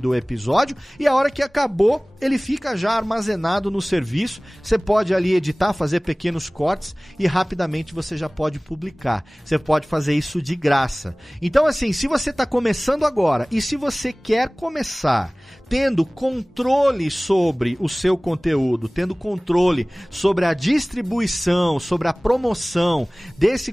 do episódio, e a hora que acabou, ele fica já armazenado no serviço. Você pode ali editar, fazer pequenos cortes e rapidamente você já pode publicar. Você pode fazer isso de graça. Então, assim, se você está começando agora e se você quer começar tendo controle sobre o seu conteúdo, tendo controle sobre a distribuição, sobre a promoção desse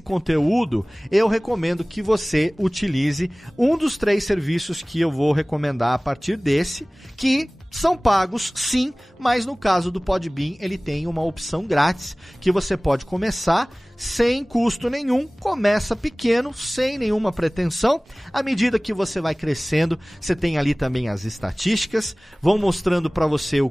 conteúdo, eu recomendo que você utilize um dos três serviços que eu vou recomendar a partir desse, que são pagos, sim, mas no caso do Podbean ele tem uma opção grátis que você pode começar sem custo nenhum, começa pequeno, sem nenhuma pretensão. À medida que você vai crescendo, você tem ali também as estatísticas, vão mostrando para você o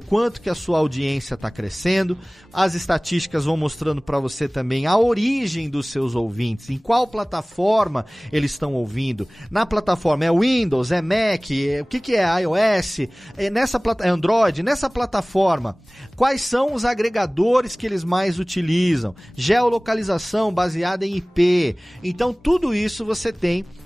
quanto que a sua audiência está crescendo. As estatísticas vão mostrando para você também a origem dos seus ouvintes, em qual plataforma eles estão ouvindo. Na plataforma é Windows, é Mac, é, o que, que é iOS, é nessa é Android, nessa plataforma. Quais são os agregadores que eles mais utilizam? Geolocalização baseada em IP. Então tudo isso você tem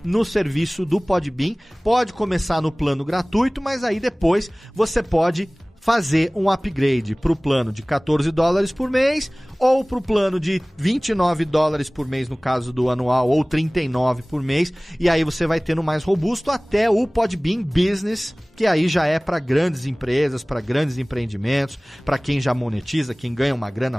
no serviço do Podbean. Pode começar no plano gratuito, mas aí depois você pode fazer um upgrade para o plano de 14 dólares por mês ou para o plano de 29 dólares por mês no caso do anual ou 39 por mês. E aí você vai tendo mais robusto até o Podbean Business que aí já é para grandes empresas, para grandes empreendimentos, para quem já monetiza, quem ganha uma grana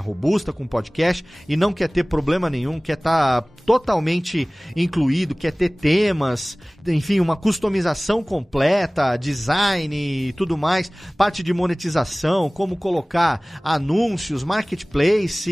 robusta com podcast e não quer ter problema nenhum, quer estar tá totalmente incluído, quer ter temas, enfim, uma customização completa, design e tudo mais, parte de monetização, como colocar anúncios, marketplace,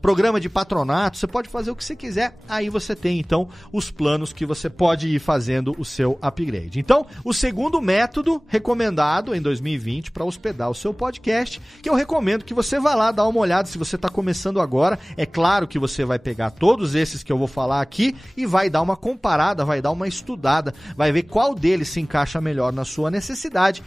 programa de patronato, você pode fazer o que você quiser, aí você tem então os planos que você pode ir fazendo o seu upgrade. Então, o segundo método recomendado em 2020 para hospedar o seu podcast, que eu recomendo que você vá lá dar uma olhada se você está começando agora. É claro que você vai pegar todos esses que eu vou falar aqui e vai dar uma comparada, vai dar uma estudada, vai ver qual deles se encaixa melhor na sua necessidade.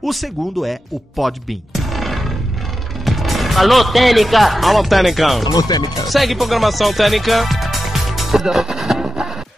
O segundo é o Podbean. Alô, Técnica! Alô, Técnica! Alô, Técnica! Segue programação Técnica!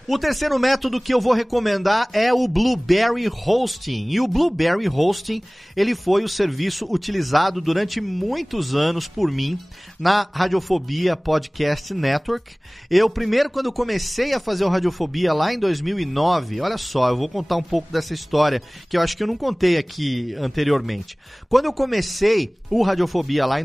O terceiro método que eu vou recomendar é o Blueberry Hosting. E o Blueberry Hosting, ele foi o serviço utilizado durante muitos anos por mim na Radiofobia Podcast Network. Eu primeiro quando comecei a fazer o Radiofobia lá em 2009, olha só, eu vou contar um pouco dessa história que eu acho que eu não contei aqui anteriormente. Quando eu comecei o Radiofobia lá em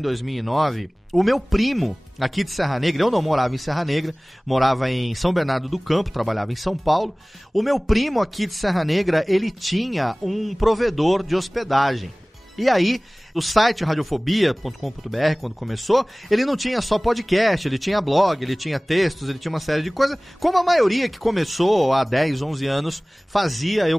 2009, o meu primo, aqui de Serra Negra, eu não morava em Serra Negra, morava em São Bernardo do Campo, trabalhava em São Paulo. O meu primo aqui de Serra Negra, ele tinha um provedor de hospedagem. E aí, o site radiofobia.com.br, quando começou, ele não tinha só podcast, ele tinha blog, ele tinha textos, ele tinha uma série de coisas. Como a maioria que começou há 10, 11 anos fazia, eu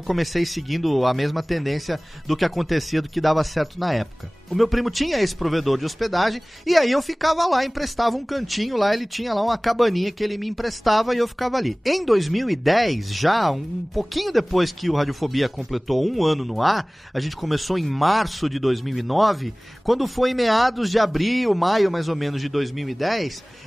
comecei seguindo a mesma tendência do que acontecia, do que dava certo na época. O meu primo tinha esse provedor de hospedagem e aí eu ficava lá, emprestava um cantinho lá, ele tinha lá uma cabaninha que ele me emprestava e eu ficava ali. Em 2010, já um pouquinho depois que o Radiofobia completou um ano no ar, a gente começou em março de 2009, quando foi em meados de abril, maio mais ou menos de 2010,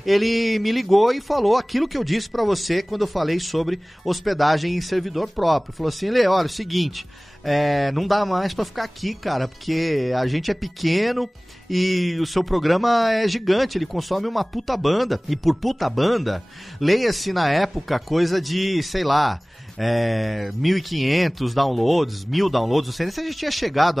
ele me ligou e falou aquilo que eu disse para você quando eu falei sobre hospedagem em servidor próprio. Falou assim, Lê, olha, é o seguinte, é, não dá mais para ficar aqui, cara, porque a gente é pequeno e o seu programa é gigante, ele consome uma puta banda. E por puta banda, leia-se na época coisa de, sei lá, é, 1.500 downloads, 1.000 downloads, não sei nem se a gente tinha chegado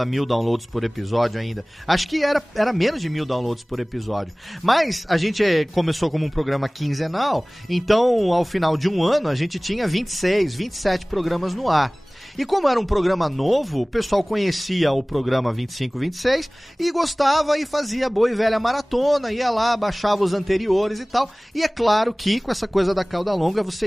a 1.000 downloads por episódio ainda. Acho que era, era menos de 1.000 downloads por episódio. Mas a gente é, começou como um programa quinzenal, então ao final de um ano a gente tinha 26, 27 programas no ar. E como era um programa novo, o pessoal conhecia o programa 2526 e gostava e fazia boa e velha maratona, ia lá, baixava os anteriores e tal. E é claro que com essa coisa da cauda longa você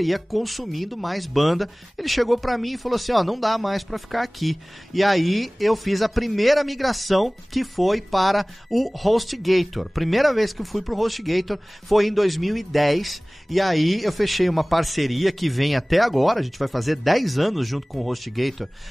ia consumindo mais banda. Ele chegou para mim e falou assim: "Ó, não dá mais para ficar aqui". E aí eu fiz a primeira migração que foi para o HostGator. Primeira vez que eu fui pro HostGator foi em 2010 e aí eu fechei uma parceria que vem até agora, a gente vai fazer 10 anos junto com o HostGator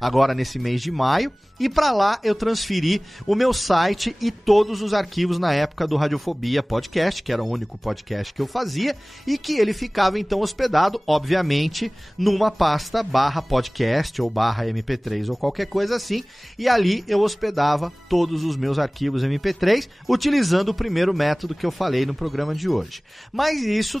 agora nesse mês de maio. E para lá eu transferi o meu site e todos os arquivos na época do Radiofobia Podcast, que era o único podcast que eu fazia, e que ele ficava então hospedado, obviamente, numa pasta barra podcast ou barra MP3 ou qualquer coisa assim. E ali eu hospedava todos os meus arquivos MP3, utilizando o primeiro método que eu falei no programa de hoje. Mas isso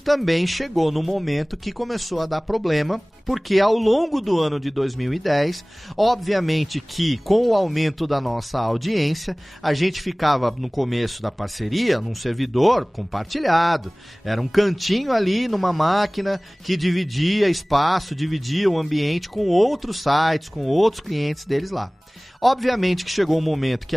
também chegou no momento que começou a dar problema, porque ao longo do ano de 2010, obviamente que com o aumento da nossa audiência, a gente ficava no começo da parceria num servidor compartilhado. Era um cantinho ali numa máquina que dividia espaço, dividia o ambiente com outros sites, com outros clientes deles lá. Obviamente que chegou um momento que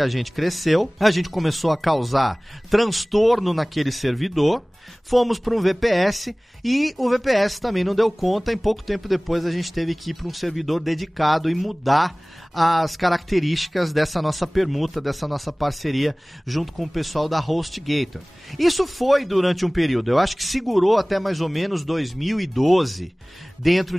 a gente cresceu, a gente começou a causar transtorno naquele servidor, fomos para um VPS e o VPS também não deu conta. Em pouco tempo depois a gente teve que ir para um servidor dedicado e mudar as características dessa nossa permuta, dessa nossa parceria junto com o pessoal da HostGator. Isso foi durante um período, eu acho que segurou até mais ou menos 2012 dentro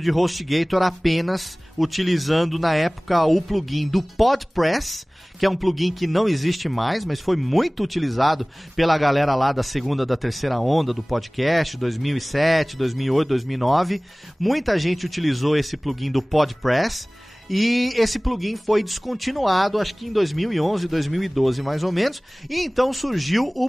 de HostGator apenas utilizando na época o plugin do PodPress, que é um plugin que não existe mais, mas foi muito utilizado pela galera lá da segunda, da terceira onda do podcast, 2007, 2008, 2009. Muita gente utilizou esse plugin do PodPress. E esse plugin foi descontinuado, acho que em 2011, 2012 mais ou menos. E então surgiu o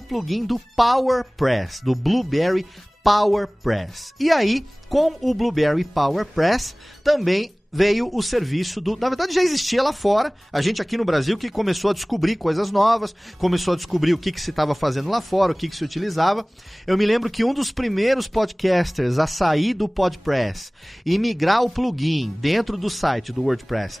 plugin do PowerPress, do Blueberry PowerPress. E aí, com o Blueberry PowerPress, também veio o serviço do. Na verdade, já existia lá fora. A gente aqui no Brasil que começou a descobrir coisas novas, começou a descobrir o que, que se estava fazendo lá fora, o que, que se utilizava. Eu me lembro que um dos primeiros podcasters a sair do PodPress e migrar o plugin dentro do site do WordPress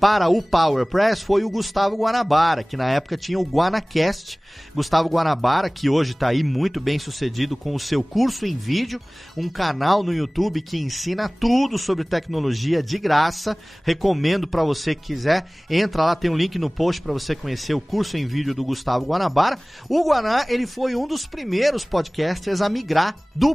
para o PowerPress foi o Gustavo Guanabara, que na época tinha o Guanacast. Gustavo Guanabara, que hoje está aí muito bem sucedido com o seu curso em vídeo, um canal no YouTube que ensina tudo sobre tecnologia de graça graça. Recomendo para você que quiser. Entra lá, tem um link no post para você conhecer o curso em vídeo do Gustavo Guanabara. O Guaná, ele foi um dos primeiros podcasters a migrar do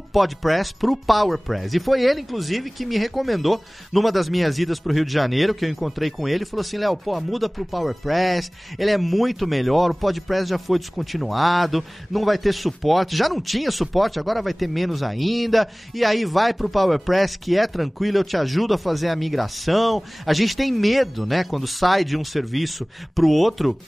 Podpress pro PowerPress. E foi ele, inclusive, que me recomendou numa das minhas idas pro Rio de Janeiro, que eu encontrei com ele, falou assim: Léo, pô, muda pro PowerPress, ele é muito melhor, o Podpress já foi descontinuado, não vai ter suporte, já não tinha suporte, agora vai ter menos ainda. E aí vai pro PowerPress, que é tranquilo, eu te ajudo a fazer a migração migração. A gente tem medo, né, quando sai de um serviço para o outro,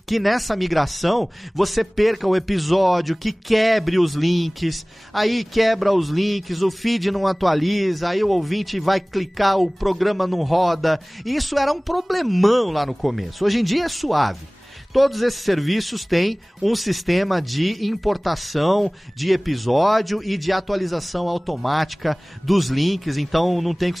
que nessa migração você perca o episódio, que quebre os links, aí quebra os links, o feed não atualiza, aí o ouvinte vai clicar, o programa não roda. Isso era um problemão lá no começo. Hoje em dia é suave. Todos esses serviços têm um sistema de importação de episódio e de atualização automática dos links, então não tem que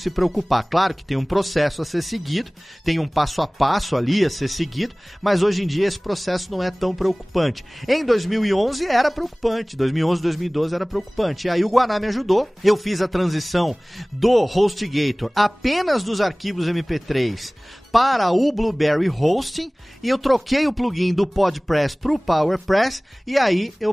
se preocupar. Claro que tem um processo a ser seguido, tem um passo a passo ali a ser seguido, mas hoje em dia esse processo não é tão preocupante. Em 2011 era preocupante, 2011, 2012 era preocupante. E aí o Guaná me ajudou, eu fiz a transição do HostGator apenas dos arquivos MP3 para o Blueberry Hosting e eu troquei o plugin do PodPress para o PowerPress e aí eu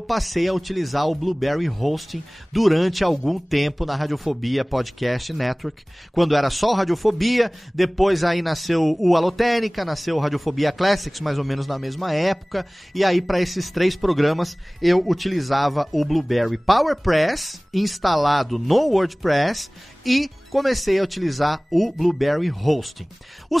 passei a utilizar o Blueberry Hosting durante algum tempo na Radiofobia Podcast Network, quando era só Radiofobia, depois aí nasceu o Alotênica, nasceu Radiofobia Classics mais ou menos na mesma época e aí para esses três programas eu utilizava o Blueberry PowerPress instalado no WordPress e comecei a utilizar o Blueberry Hosting. O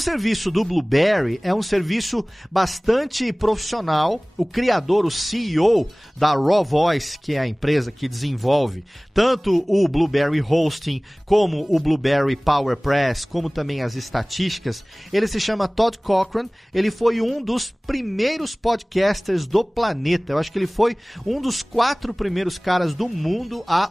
serviço do Blueberry é um serviço bastante profissional. O criador, o CEO da Raw Voice, que é a empresa que desenvolve tanto o Blueberry Hosting como o Blueberry PowerPress, como também as estatísticas, ele se chama Todd Cochran. Ele foi um dos primeiros podcasters do planeta. Eu acho que ele foi um dos quatro primeiros caras do mundo a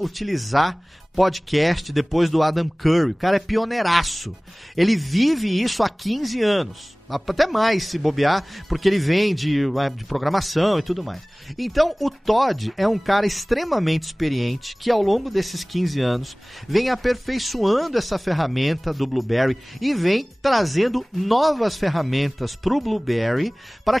utilizar podcast depois do Adam Curry. O cara é pioneiraço. Ele vive isso há 15 anos até mais se bobear, porque ele vem de, é, de, programação e tudo mais. Então, o Todd é um cara extremamente experiente que ao longo desses 15 anos vem aperfeiçoando essa ferramenta do Blueberry e vem trazendo novas ferramentas para o Blueberry para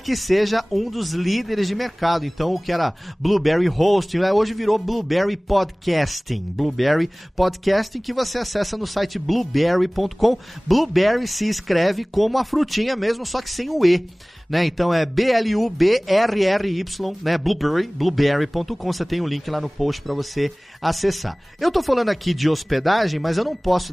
que seja um dos líderes de mercado. Então, o que era Blueberry Hosting, né, hoje virou Blueberry Podcasting. Blueberry Podcasting que você acessa no site blueberry.com. Blueberry se escreve como a frutinha mesmo, só que sem o E. Né? Então é B-L-U-B-R-R-Y, né? Blueberry, blueberry.com. Você tem o um link lá no post para você acessar. Eu tô falando aqui de hospedagem, mas eu não posso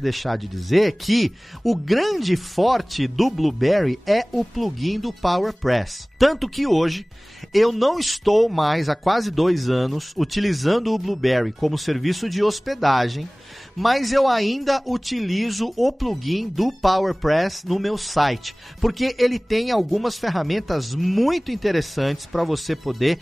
deixar de dizer que o grande forte do Blueberry é o plugin do PowerPress. Tanto que hoje eu não estou mais há quase dois anos utilizando o Blueberry como serviço de hospedagem mas eu ainda utilizo o plugin do PowerPress no meu site, porque ele tem algumas ferramentas muito interessantes para você poder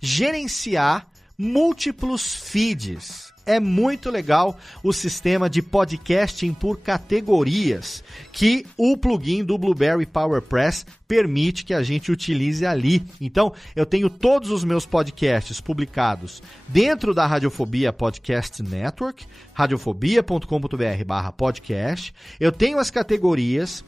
gerenciar múltiplos feeds. É muito legal o sistema de podcasting por categorias que o plugin do Blueberry PowerPress permite que a gente utilize ali. Então, eu tenho todos os meus podcasts publicados dentro da Radiofobia Podcast Network, radiofobia.com.br/podcast. Eu tenho as categorias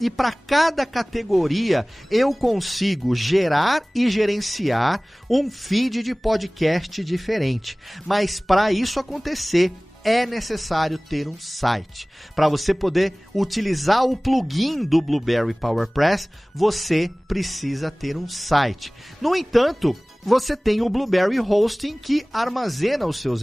e para cada categoria eu consigo gerar e gerenciar um feed de podcast diferente. Mas para isso acontecer, é necessário ter um site. Para você poder utilizar o plugin do Blueberry PowerPress, você precisa ter um site. No entanto, você tem o Blueberry Hosting que armazena os seus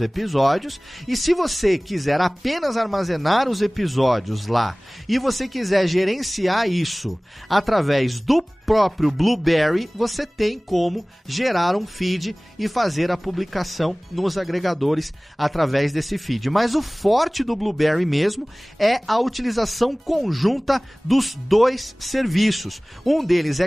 episódios. E se você quiser apenas armazenar os episódios lá e você quiser gerenciar isso através do próprio Blueberry, você tem como gerar um feed e fazer a publicação nos agregadores através desse feed. Mas o forte do Blueberry mesmo é a utilização conjunta dos dois serviços. Um deles é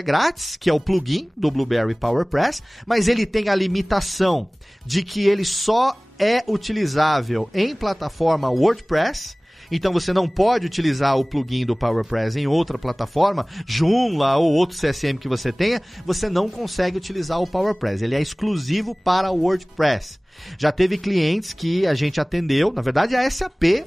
grátis, que é o plugin do Blueberry PowerPress, mas ele tem a limitação de que ele só é utilizável em plataforma WordPress então você não pode utilizar o plugin do PowerPress em outra plataforma, Joomla ou outro CSM que você tenha, você não consegue utilizar o PowerPress. Ele é exclusivo para o WordPress. Já teve clientes que a gente atendeu, na verdade a SAP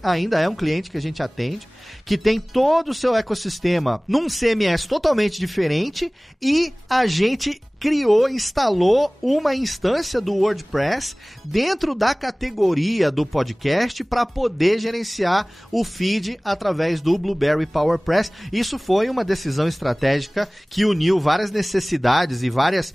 ainda é um cliente que a gente atende, que tem todo o seu ecossistema num CMS totalmente diferente e a gente criou, instalou uma instância do WordPress dentro da categoria do podcast para poder gerenciar o feed através do Blueberry PowerPress. Isso foi uma decisão estratégica que uniu várias necessidades e várias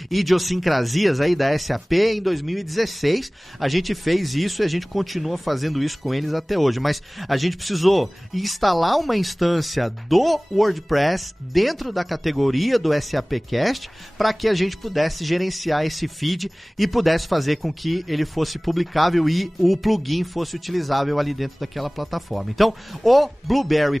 idiosincrasias aí da SAP em 2016. A gente fez isso e a gente continua fazendo isso com eles até hoje, mas a gente precisou instalar uma instância do WordPress dentro da categoria do SAPcast para que a gente pudesse gerenciar esse feed e pudesse fazer com que ele fosse publicável e o plugin fosse utilizável ali dentro daquela plataforma. Então, o Blueberry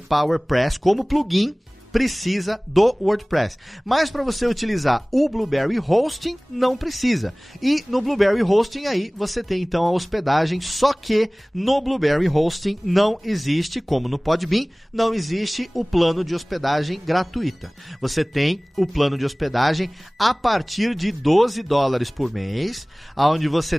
PowerPress como plugin precisa do WordPress. Mas para você utilizar o Blueberry Hosting, não precisa. E no Blueberry Hosting aí você tem então a hospedagem, só que no Blueberry Hosting não existe, como no Podbean, não existe o plano de hospedagem gratuita. Você tem o plano de hospedagem a partir de 12 dólares por mês, onde você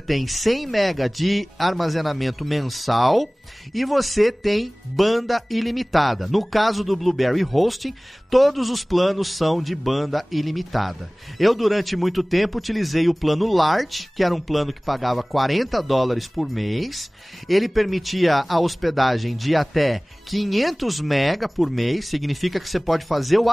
tem 100 mega de armazenamento mensal e você tem banda ilimitada. No caso do Blueberry Hosting, todos os planos são de banda ilimitada. Eu, durante muito tempo, utilizei o plano Large, que era um plano que pagava 40 dólares por mês. Ele permitia a hospedagem de até 500 mega por mês, significa que você pode fazer o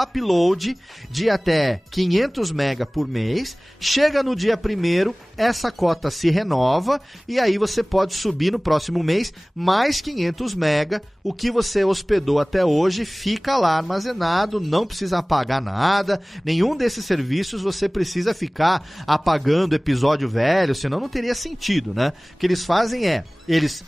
upload de até 500 mega por mês. Chega no dia primeiro, essa cota se renova e aí você pode subir no próximo mês mais 500 mega. O que você hospedou até hoje fica lá armazenado, não precisa pagar nada. Nenhum desses serviços você precisa ficar apagando episódio velho, senão não teria sentido, né? O que eles fazem é, eles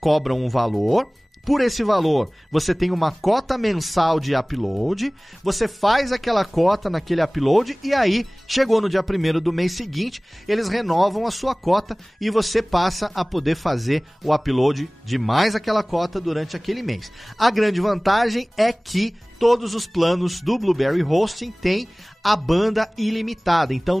cobram um valor por esse valor, você tem uma cota mensal de upload, você faz aquela cota naquele upload e aí, chegou no dia primeiro do mês seguinte, eles renovam a sua cota e você passa a poder fazer o upload de mais aquela cota durante aquele mês. A grande vantagem é que todos os planos do Blueberry Hosting têm a banda ilimitada. Então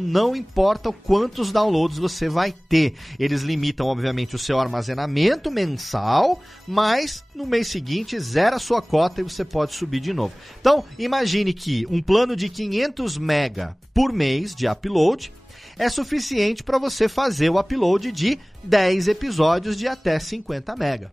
não importa quantos downloads você vai ter. Eles limitam, obviamente, o seu armazenamento mensal, mas no mês seguinte zera a sua cota e você pode subir de novo. Então, imagine que um plano de 500 mega por mês de upload é suficiente para você fazer o upload de 10 episódios de até 50 mega.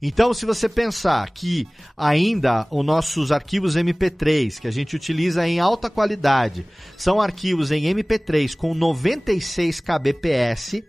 Então, se você pensar que ainda os nossos arquivos MP3, que a gente utiliza em alta qualidade, são arquivos em MP3 com 96 kbps,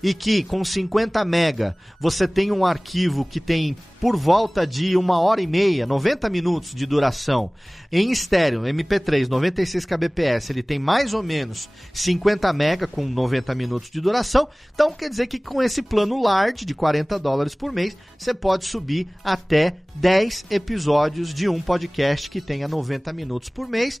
e que com 50 mega você tem um arquivo que tem por volta de uma hora e meia, 90 minutos de duração, em estéreo, MP3, 96 kbps, ele tem mais ou menos 50 mega com 90 minutos de duração. Então quer dizer que com esse plano large de 40 dólares por mês, você pode subir até 10 episódios de um podcast que tenha 90 minutos por mês,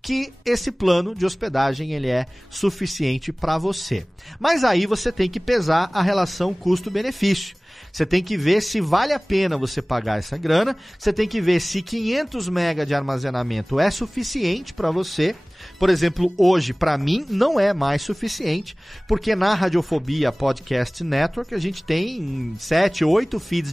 que esse plano de hospedagem ele é suficiente para você. Mas aí você tem que pesar a relação custo-benefício. Você tem que ver se vale a pena você pagar essa grana. Você tem que ver se 500 MB de armazenamento é suficiente para você por exemplo, hoje, para mim, não é mais suficiente, porque na Radiofobia Podcast Network a gente tem sete, oito feeds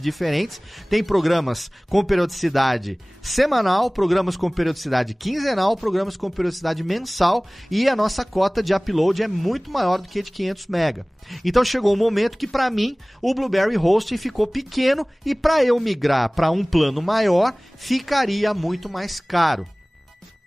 diferentes, tem programas com periodicidade semanal, programas com periodicidade quinzenal, programas com periodicidade mensal e a nossa cota de upload é muito maior do que de 500 mega. Então chegou um momento que para mim o Blueberry Hosting ficou pequeno e para eu migrar para um plano maior ficaria muito mais caro.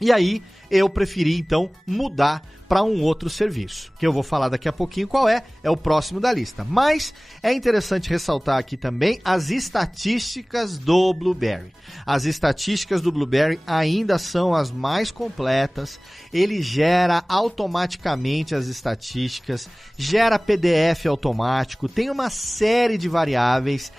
E aí eu preferi então mudar para um outro serviço, que eu vou falar daqui a pouquinho qual é, é o próximo da lista. Mas é interessante ressaltar aqui também as estatísticas do Blueberry. As estatísticas do Blueberry ainda são as mais completas. Ele gera automaticamente as estatísticas, gera PDF automático, tem uma série de variáveis,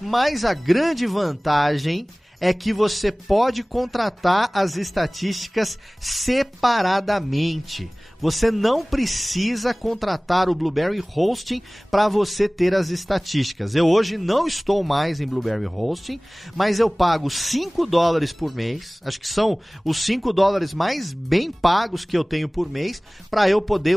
mas a grande vantagem é que você pode contratar as estatísticas separadamente. Você não precisa contratar o Blueberry Hosting para você ter as estatísticas. Eu hoje não estou mais em Blueberry Hosting, mas eu pago 5 dólares por mês. Acho que são os 5 dólares mais bem pagos que eu tenho por mês para eu poder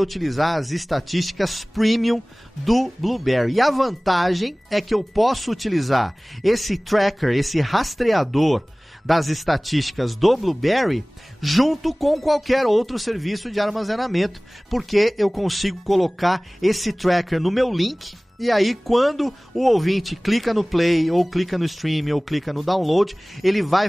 utilizar as estatísticas premium do Blueberry. E a vantagem é que eu posso utilizar esse tracker, esse rastreador das estatísticas do Blueberry junto com qualquer outro serviço de armazenamento, porque eu consigo colocar esse tracker no meu link e aí, quando o ouvinte clica no play, ou clica no stream, ou clica no download, ele vai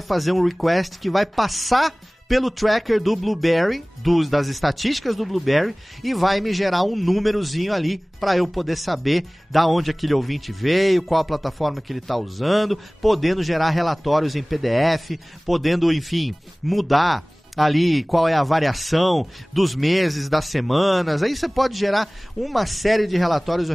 fazer um request que vai passar pelo tracker do Blueberry, dos, das estatísticas do Blueberry, e vai me gerar um númerozinho ali para eu poder saber da onde aquele ouvinte veio, qual a plataforma que ele está usando, podendo gerar relatórios em PDF, podendo, enfim, mudar ali qual é a variação dos meses, das semanas. Aí você pode gerar uma série de relatórios. Eu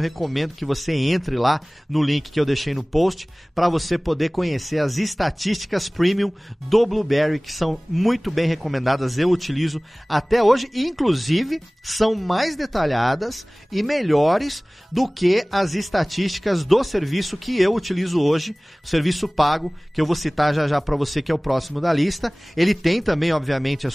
recomendo que você entre lá no link que eu deixei no post para você poder conhecer as estatísticas premium do Blueberry, que são muito bem recomendadas. Eu utilizo até hoje e, inclusive, são mais detalhadas e melhores do que as estatísticas do serviço que eu utilizo hoje, o serviço pago, que eu vou citar já já para você, que é o próximo da lista. Ele tem também, obviamente, as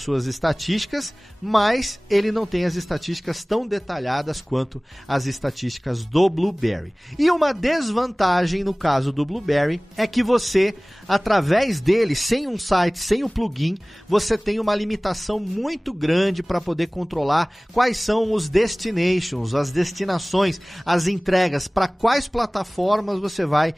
suas estatísticas, mas ele não tem as estatísticas tão detalhadas quanto as estatísticas do Blueberry. E uma desvantagem no caso do Blueberry é que você, através dele, sem um site, sem o plugin, você tem uma limitação muito grande para poder controlar quais são os destinations, as destinações, as entregas, para quais plataformas você vai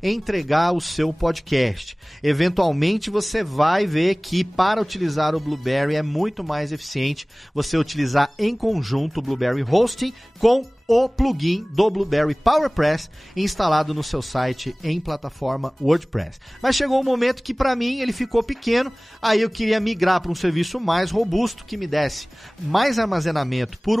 entregar o seu podcast. Eventualmente você vai ver que para utilizar o Blueberry é muito mais eficiente você utilizar em conjunto o Blueberry Hosting com o plugin do Blueberry PowerPress instalado no seu site em plataforma WordPress. Mas chegou um momento que para mim ele ficou pequeno, aí eu queria migrar para um serviço mais robusto que me desse mais armazenamento por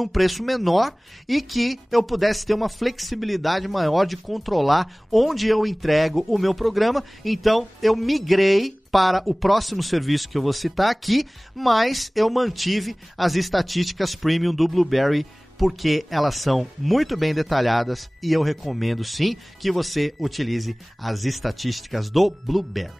um preço menor e que eu pudesse ter uma flexibilidade maior de controlar onde eu entrego o meu programa. Então eu migrei para o próximo serviço que eu vou citar aqui, mas eu mantive as estatísticas premium do Blueberry porque elas são muito bem detalhadas e eu recomendo sim que você utilize as estatísticas do Blueberry.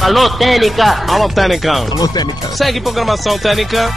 Alô, Técnica! Alô, Técnica! Alô, Técnica! Segue programação Técnica!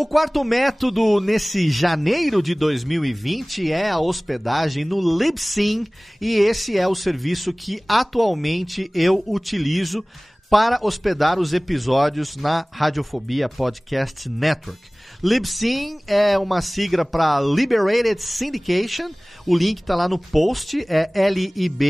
O quarto método nesse janeiro de 2020 é a hospedagem no Libsyn e esse é o serviço que atualmente eu utilizo para hospedar os episódios na Radiofobia Podcast Network. Libsyn é uma sigla para Liberated Syndication. O link está lá no post, é libsyn.com.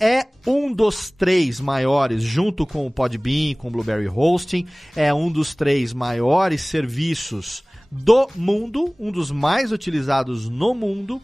É um dos três maiores, junto com o Podbean, com o Blueberry Hosting, é um dos três maiores serviços do mundo, um dos mais utilizados no mundo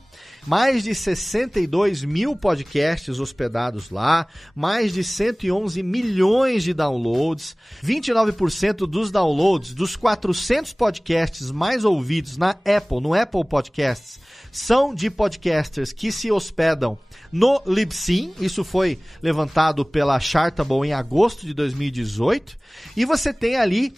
mais de 62 mil podcasts hospedados lá, mais de 111 milhões de downloads, 29% dos downloads dos 400 podcasts mais ouvidos na Apple, no Apple Podcasts, são de podcasters que se hospedam no Libsyn. Isso foi levantado pela Chartable em agosto de 2018. E você tem ali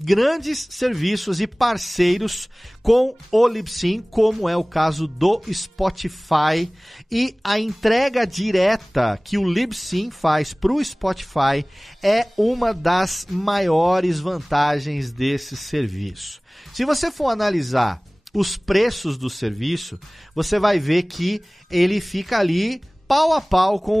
grandes serviços e parceiros com o Libsyn, como é o caso do Spotify. E a entrega direta que o Libsyn faz para o Spotify é uma das maiores vantagens desse serviço. Se você for analisar os preços do serviço, você vai ver que ele fica ali pau a pau com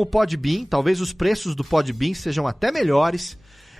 o Podbean. Talvez os preços do Podbean sejam até melhores.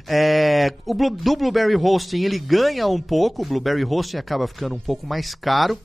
É, o Blue, do Blueberry Hosting ele ganha um pouco, o Blueberry Hosting acaba ficando um pouco mais caro,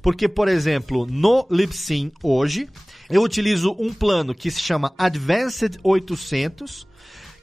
porque, por exemplo, no Libsyn hoje, eu utilizo um plano que se chama Advanced 800,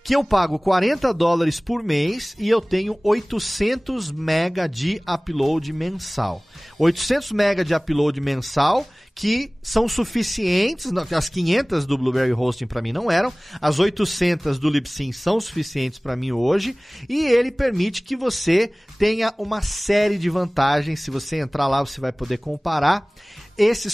que eu pago 40 dólares por mês e eu tenho 800 mega de upload mensal. 800 mega de upload mensal que são suficientes, as 500 do Blueberry Hosting para mim não eram, as 800 do Libsyn são suficientes para mim hoje, e ele permite que você tenha uma série de vantagens, se você entrar lá você vai poder comparar. Esses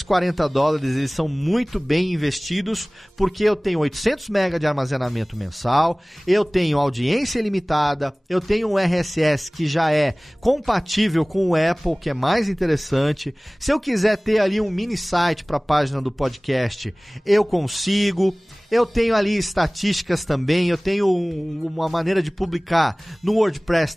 40 dólares eles são muito bem investidos porque eu tenho 800 MB de armazenamento mensal, eu tenho audiência limitada, eu tenho um RSS que já é compatível com o Apple, que é mais interessante. Se eu quiser ter ali um mini site para a página do podcast, eu consigo. Eu tenho ali estatísticas também, eu tenho um, uma maneira de publicar no WordPress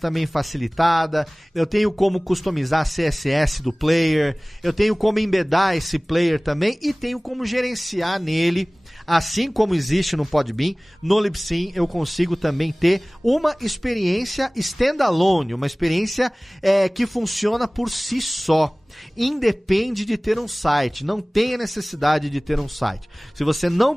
também facilitada, eu tenho como customizar CSS do player, eu tenho como embedar esse player também e tenho como gerenciar nele assim como existe no Podbean, no Libsyn eu consigo também ter uma experiência standalone, uma experiência é, que funciona por si só. independe de ter um site, não tem a necessidade de ter um site. Se você não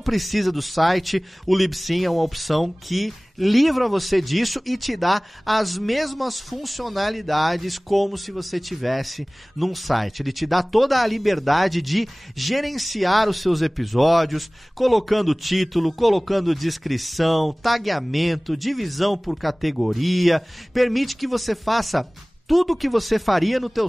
precisa do site, o Libsyn é uma opção que livra você disso e te dá as mesmas funcionalidades como se você tivesse num site. Ele te dá toda a liberdade de gerenciar os seus episódios, colocando título, colocando descrição, tagueamento, divisão por categoria, permite que você faça tudo o que você faria no teu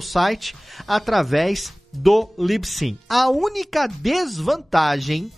site através do Libsyn. A única desvantagem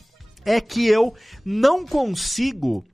é que eu não consigo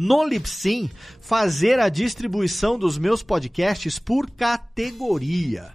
no Libsyn fazer a distribuição dos meus podcasts por categoria.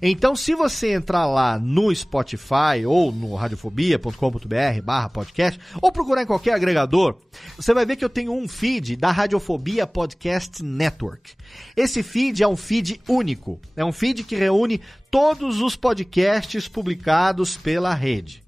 Então, se você entrar lá no Spotify ou no radiofobia.com.br barra podcast, ou procurar em qualquer agregador, você vai ver que eu tenho um feed da Radiofobia Podcast Network. Esse feed é um feed único, é um feed que reúne todos os podcasts publicados pela rede.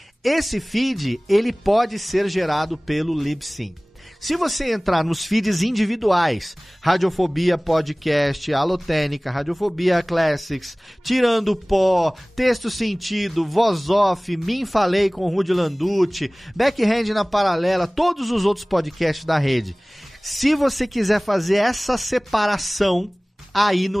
Esse feed, ele pode ser gerado pelo Libsyn. Se você entrar nos feeds individuais, Radiofobia Podcast, Alotênica, Radiofobia Classics, Tirando Pó, Texto Sentido, Voz Off, Mim Falei com Rudy Landucci, Backhand na Paralela, todos os outros podcasts da rede. Se você quiser fazer essa separação aí no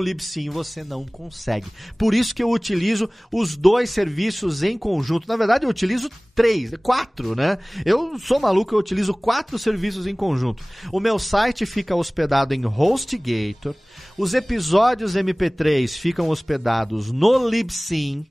Libsyn você não consegue. Por isso que eu utilizo os dois serviços em conjunto. Na verdade, eu utilizo três, quatro, né? Eu sou maluco, eu utilizo quatro serviços em conjunto. O meu site fica hospedado em HostGator. Os episódios MP3 ficam hospedados no Libsyn.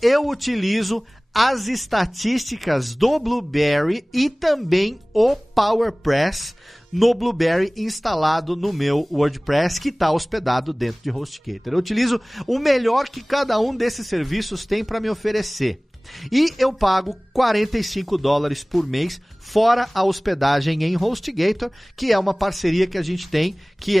Eu utilizo as estatísticas do Blueberry e também o PowerPress no Blueberry instalado no meu WordPress que está hospedado dentro de HostGator. Eu utilizo o melhor que cada um desses serviços tem para me oferecer. E eu pago 45 dólares por mês, fora a hospedagem em HostGator, que é uma parceria que a gente tem, que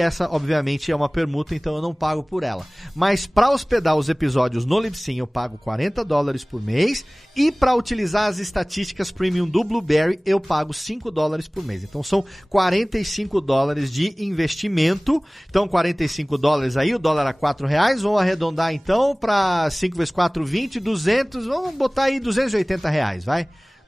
essa, obviamente, é uma permuta, então eu não pago por ela. Mas para hospedar os episódios no Libsyn, eu pago 40 dólares por mês, e para utilizar as estatísticas premium do Blueberry, eu pago 5 dólares por mês. Então são 45 dólares de investimento. Então 45 dólares aí, o dólar a 4 reais, vamos arredondar então para 5 vezes 4, 20, 200, vamos botar aí 280 reais, vai?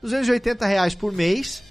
280 reais por mês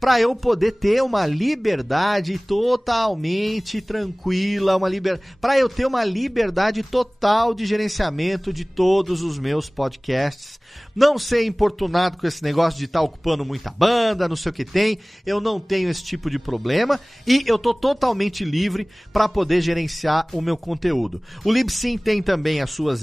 para eu poder ter uma liberdade totalmente tranquila, uma liber... para eu ter uma liberdade total de gerenciamento de todos os meus podcasts, não ser importunado com esse negócio de estar tá ocupando muita banda, não sei o que tem, eu não tenho esse tipo de problema e eu tô totalmente livre para poder gerenciar o meu conteúdo. O Libsyn tem também as suas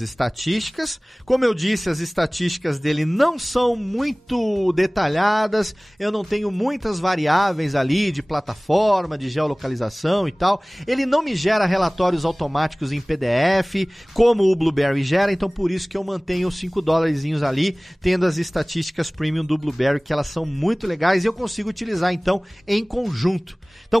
estatísticas, como eu disse, as estatísticas dele não são muito detalhadas, eu não tenho muitas muitas variáveis ali de plataforma, de geolocalização e tal. Ele não me gera relatórios automáticos em PDF, como o Blueberry gera, então por isso que eu mantenho os 5 dólares ali, tendo as estatísticas premium do Blueberry, que elas são muito legais e eu consigo utilizar então em conjunto. Então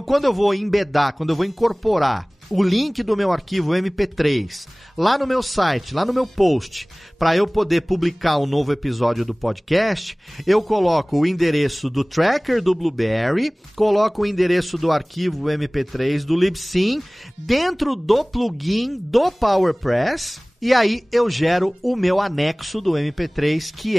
quando eu vou embedar, quando eu vou incorporar o link do meu arquivo MP3 lá no meu site, lá no meu post, para eu poder publicar um novo episódio do podcast, eu coloco o endereço do tracker do Blueberry, coloco o endereço do arquivo MP3 do Libsyn dentro do plugin do PowerPress. E aí eu gero o meu anexo do MP3, que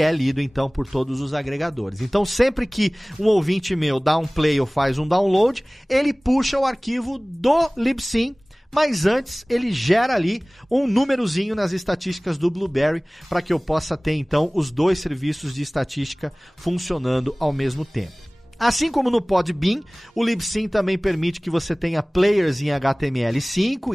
é lido então por todos os agregadores. Então sempre que um ouvinte meu dá um play ou faz um download, ele puxa o arquivo do Libsyn mas antes ele gera ali um númerozinho nas estatísticas do Blueberry para que eu possa ter então os dois serviços de estatística funcionando ao mesmo tempo. Assim como no Podbean, o Libsyn também permite que você tenha players em HTML5,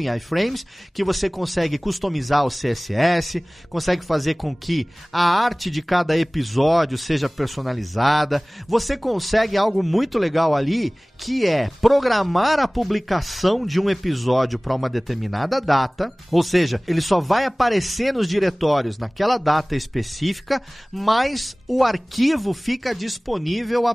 em iframes, que você consegue customizar o CSS, consegue fazer com que a arte de cada episódio seja personalizada. Você consegue algo muito legal ali, que é programar a publicação de um episódio para uma determinada data, ou seja, ele só vai aparecer nos diretórios naquela data específica, mas o arquivo fica disponível a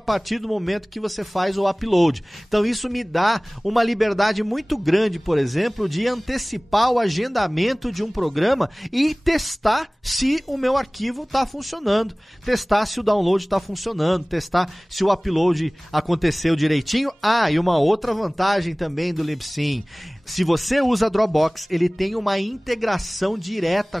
partir do momento momento que você faz o upload. Então isso me dá uma liberdade muito grande, por exemplo, de antecipar o agendamento de um programa e testar se o meu arquivo está funcionando, testar se o download está funcionando, testar se o upload aconteceu direitinho. Ah, e uma outra vantagem também do Libsyn se você usa Dropbox, ele tem uma integração direta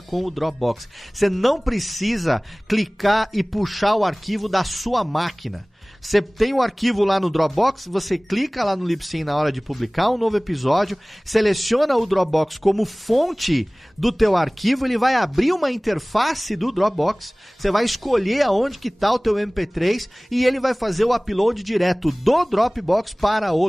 com o Dropbox. Você não precisa clicar e puxar o arquivo da sua máquina. Você tem um arquivo lá no Dropbox, você clica lá no Libsyn na hora de publicar um novo episódio, seleciona o Dropbox como fonte do teu arquivo, ele vai abrir uma interface do Dropbox, você vai escolher aonde que tá o teu MP3 e ele vai fazer o upload direto do Dropbox para o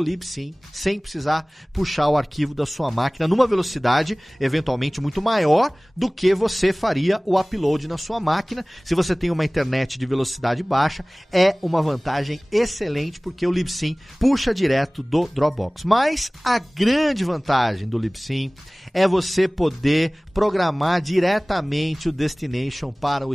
Libsyn, sem precisar puxar o arquivo da sua máquina numa velocidade eventualmente muito maior do que você faria o upload na sua máquina. Se você tem uma internet de velocidade baixa, é uma vantagem excelente porque o Libsyn puxa direto do Dropbox. Mas a grande vantagem do Libsyn é você poder programar diretamente o destination para o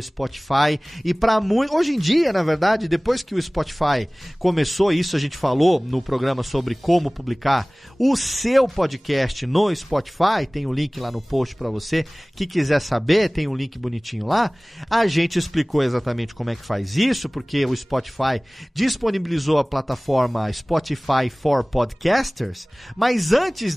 Spotify e para muito hoje em dia, na verdade, depois que o Spotify começou isso, a gente falou no programa sobre como publicar o seu podcast no Spotify, tem o um link lá no post para você que quiser saber, tem um link bonitinho lá. A gente explicou exatamente como é que faz isso, porque o Spotify disponibilizou a plataforma Spotify for Podcasters, mas antes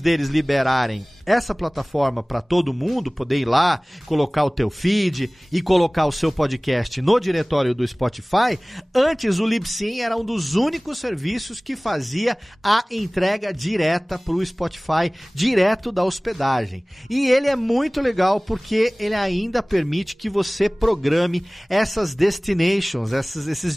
deles liberarem essa plataforma para todo mundo poder ir lá, colocar o teu feed e colocar o seu podcast no diretório do Spotify, antes o Libsyn era um dos únicos serviços que fazia a entrega direta para o Spotify, direto da hospedagem. E ele é muito legal porque ele ainda permite que você programe essas destinations, essas, esses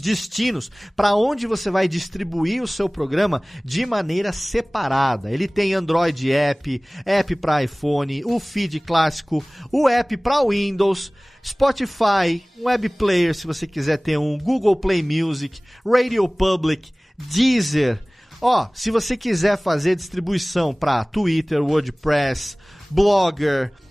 destinos para onde você vai distribuir o seu programa de maneira separada. Ele tem Android App, app para iPhone, o feed clássico, o app para Windows, Spotify, um web player se você quiser ter um, Google Play Music, Radio Public, Deezer. Ó, se você quiser fazer distribuição para Twitter, WordPress, Blogger,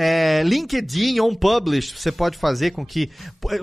é, LinkedIn on Publish, você pode fazer com que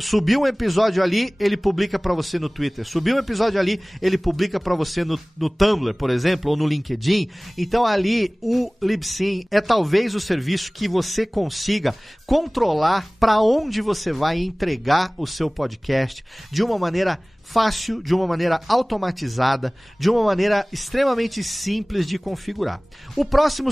subiu um episódio ali, ele publica para você no Twitter. Subiu um episódio ali, ele publica para você no, no Tumblr, por exemplo, ou no LinkedIn. Então ali o Libsyn é talvez o serviço que você consiga controlar para onde você vai entregar o seu podcast de uma maneira fácil, de uma maneira automatizada, de uma maneira extremamente simples de configurar. O próximo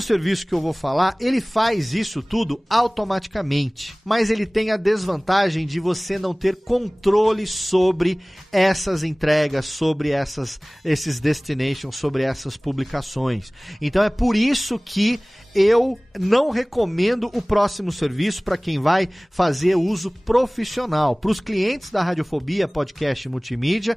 serviço que eu vou falar, ele faz isso tudo automaticamente, mas ele tem a desvantagem de você não ter controle sobre essas entregas, sobre essas, esses destinations, sobre essas publicações. Então é por isso que eu não recomendo o próximo serviço para quem vai fazer uso profissional. Para os clientes da Radiofobia Podcast Multimídia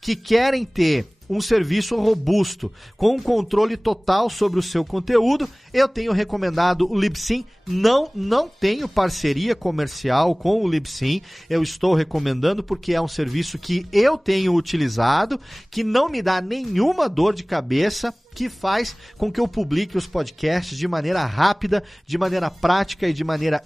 que querem ter um serviço robusto, com um controle total sobre o seu conteúdo, eu tenho recomendado o Libsyn. Não, não tenho parceria comercial com o Libsyn. Eu estou recomendando porque é um serviço que eu tenho utilizado, que não me dá nenhuma dor de cabeça que faz com que eu publique os podcasts de maneira rápida, de maneira prática e de maneira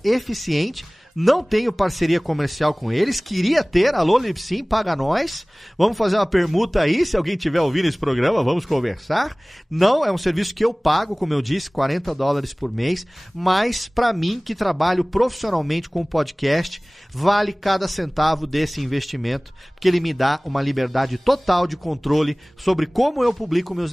eficiente. Não tenho parceria comercial com eles. Queria ter. Alô, Lipsim, paga nós. Vamos fazer uma permuta aí. Se alguém tiver ouvindo esse programa, vamos conversar. Não, é um serviço que eu pago, como eu disse, 40 dólares por mês. Mas, para mim, que trabalho profissionalmente com podcast, vale cada centavo desse investimento, porque ele me dá uma liberdade total de controle sobre como eu publico meus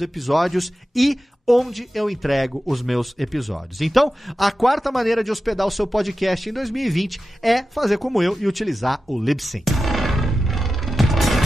episódios e onde eu entrego os meus episódios. Então, a quarta maneira de hospedar o seu podcast em 2020 é fazer como eu e utilizar o Libsyn.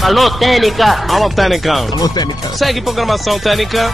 Alô, Técnica! Alô, Técnica! Alô, Técnica! Segue programação Técnica!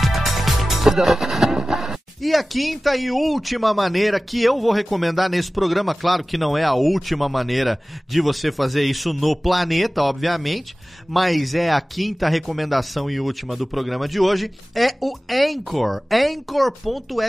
E a quinta e última maneira que eu vou recomendar nesse programa, claro que não é a última maneira de você fazer isso no planeta, obviamente, mas é a quinta recomendação e última do programa de hoje, é o Anchor, anchor.fm.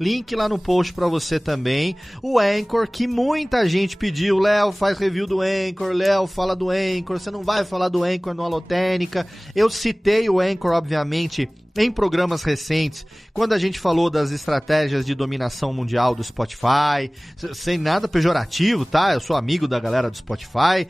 Link lá no post para você também. O Anchor que muita gente pediu, Léo, faz review do Anchor, Léo, fala do Anchor, você não vai falar do Anchor no Alotênica. Eu citei o Anchor, obviamente, em programas recentes, quando a gente falou das estratégias de dominação mundial do Spotify, sem nada pejorativo, tá? Eu sou amigo da galera do Spotify,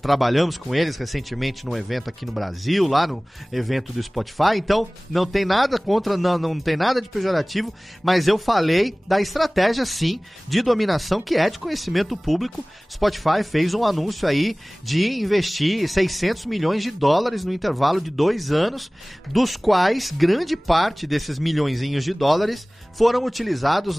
trabalhamos com eles recentemente num evento aqui no Brasil, lá no evento do Spotify, então não tem nada contra, não, não tem nada de pejorativo, mas eu falei da estratégia sim de dominação que é de conhecimento público. Spotify fez um anúncio aí de investir 600 milhões de dólares no intervalo de dois anos, dos quais grande parte desses milhõeszinhos de dólares foram utilizados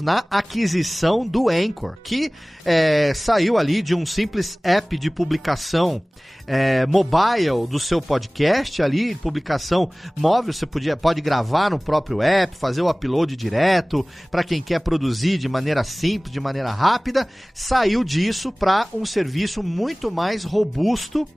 na aquisição do Anchor, que é, saiu ali de um simples app de publicação é, mobile do seu podcast ali, publicação móvel, você podia, pode gravar no próprio app, fazer o upload direto, para quem quer produzir de maneira simples, de maneira rápida, saiu disso para um serviço muito mais robusto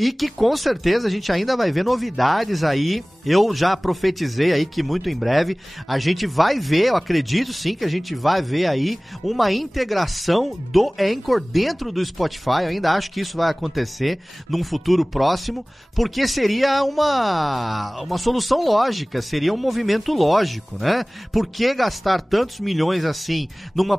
e que com certeza a gente ainda vai ver novidades aí. Eu já profetizei aí que muito em breve a gente vai ver, eu acredito sim que a gente vai ver aí uma integração do Anchor dentro do Spotify. Eu ainda acho que isso vai acontecer num futuro próximo, porque seria uma, uma solução lógica, seria um movimento lógico, né? Por que gastar tantos milhões assim numa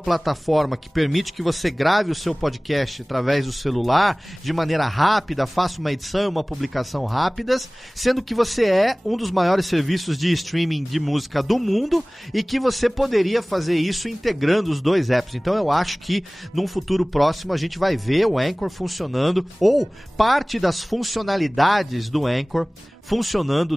plataforma que permite que você grave o seu podcast através do celular de maneira rápida, faça uma edição e uma publicação rápidas, sendo que você é um dos maiores serviços de streaming de música do mundo e que você poderia fazer isso integrando os dois apps. Então eu acho que num futuro próximo a gente vai ver o Anchor funcionando ou parte das funcionalidades do Anchor funcionando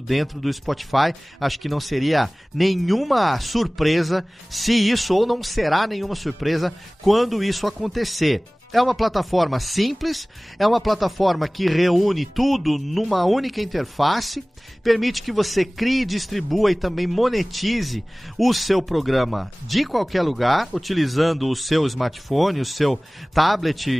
dentro do Spotify. Acho que não seria nenhuma surpresa se isso, ou não será nenhuma surpresa quando isso acontecer. É uma plataforma simples, é uma plataforma que reúne tudo numa única interface, permite que você crie, distribua e também monetize o seu programa de qualquer lugar, utilizando o seu smartphone, o seu tablet,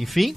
enfim,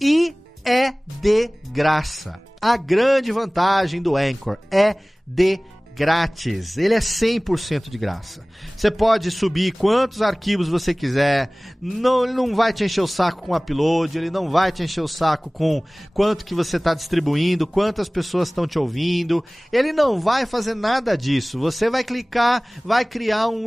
e é de graça. A grande vantagem do Anchor é de grátis. Ele é 100% de graça. Você pode subir quantos arquivos você quiser. Não, ele não vai te encher o saco com upload, ele não vai te encher o saco com quanto que você está distribuindo, quantas pessoas estão te ouvindo. Ele não vai fazer nada disso. Você vai clicar, vai criar um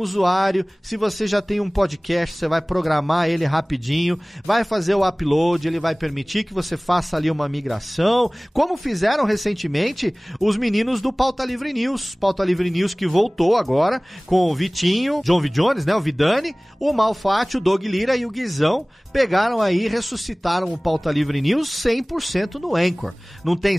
usuário. Se você já tem um podcast, você vai programar ele rapidinho, vai fazer o upload, ele vai permitir que você faça ali uma migração, como fizeram recentemente os meninos do Pauta Livre News. Pauta Livre News que voltou agora com o Vitinho, John V. Jones, né? O Vidani, o Malfatti, o Dog Lira e o Guizão pegaram aí e ressuscitaram o Pauta Livre News 100% no Anchor. Não tem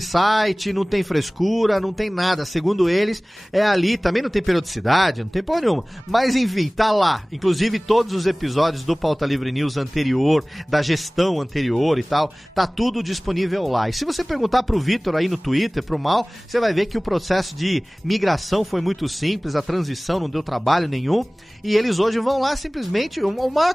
site, não tem frescura, não tem nada. Segundo eles, é ali, também não tem periodicidade, não tem porra nenhuma. Mas enfim, tá lá. Inclusive todos os episódios do Pauta Livre News anterior, da gestão anterior e tal, tá tudo disponível lá. E se você perguntar pro Vitor aí no Twitter, pro Mal, você vai ver que o processo de migração foi muito simples, a transição não deu trabalho nenhum. E eles hoje vão lá simplesmente. O maior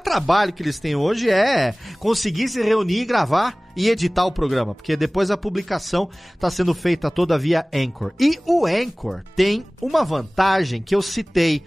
trabalho que eles têm hoje é conseguir se reunir e gravar e editar o programa, porque depois a publicação está sendo feita toda via Anchor. E o Anchor tem uma vantagem que eu citei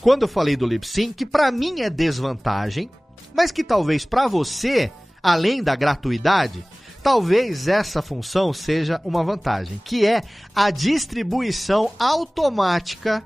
quando eu falei do lip sync, que para mim é desvantagem, mas que talvez para você, além da gratuidade, talvez essa função seja uma vantagem, que é a distribuição automática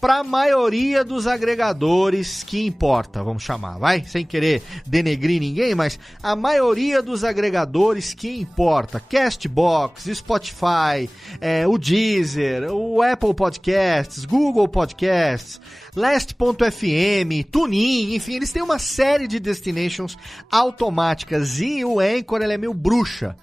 para a maioria dos agregadores que importa, vamos chamar, vai? Sem querer denegrir ninguém, mas a maioria dos agregadores que importa, Castbox, Spotify, é, o Deezer, o Apple Podcasts, Google Podcasts, Last.fm, TuneIn, enfim, eles têm uma série de destinations automáticas e o Anchor é meio bruxa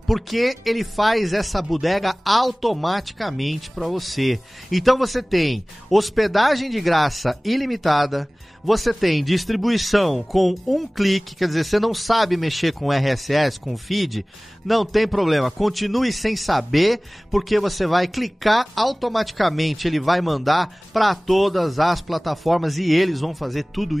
porque ele faz essa bodega automaticamente para você. Então você tem hospedagem de graça ilimitada, você tem distribuição com um clique, quer dizer, você não sabe mexer com RSS, com feed, não tem problema. Continue sem saber, porque você vai clicar automaticamente, ele vai mandar para todas as plataformas e eles vão fazer tudo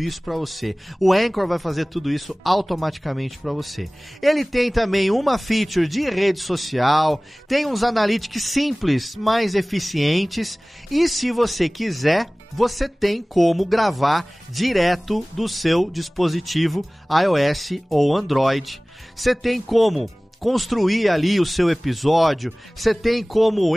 isso para você. O Anchor vai fazer tudo isso automaticamente para você. Ele tem também uma feature de rede social, tem uns analytics simples, mais eficientes e se você quiser você tem como gravar direto do seu dispositivo iOS ou Android. Você tem como construir ali o seu episódio, você tem como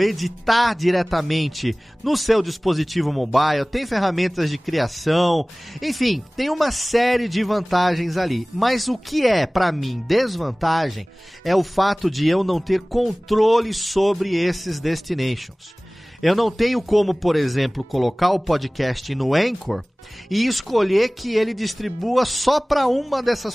editar diretamente no seu dispositivo mobile, tem ferramentas de criação, enfim, tem uma série de vantagens ali. Mas o que é para mim desvantagem é o fato de eu não ter controle sobre esses destinations. Eu não tenho como, por exemplo, colocar o podcast no Anchor e escolher que ele distribua só para uma dessas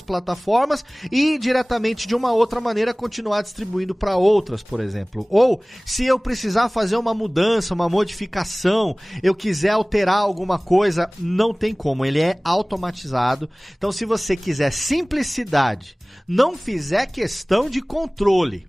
plataformas e diretamente de uma outra maneira continuar distribuindo para outras, por exemplo. Ou se eu precisar fazer uma mudança, uma modificação, eu quiser alterar alguma coisa, não tem como, ele é automatizado. Então, se você quiser simplicidade, não fizer questão de controle,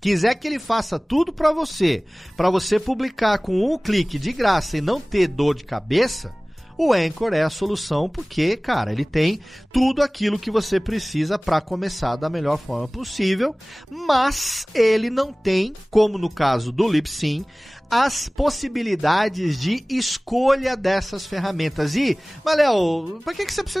quiser que ele faça tudo para você, para você publicar com um clique de graça e não ter dor de cabeça, o Anchor é a solução porque, cara, ele tem tudo aquilo que você precisa para começar da melhor forma possível, mas ele não tem, como no caso do Libsyn, as possibilidades de escolha dessas ferramentas. E, Maléo, para que, que você precisa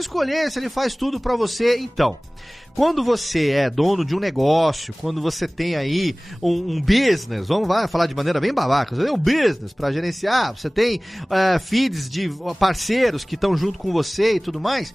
escolher se ele faz tudo para você? Então, quando você é dono de um negócio, quando você tem aí um, um business, vamos lá, falar de maneira bem babaca, você tem um business para gerenciar, você tem uh, feeds de parceiros que estão junto com você e tudo mais,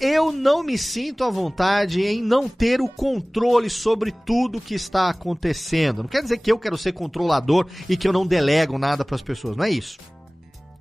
eu não me sinto à vontade em não ter o controle sobre tudo que está acontecendo. Não quer dizer que eu quero ser controlador e que eu não delego nada para as pessoas, não é isso.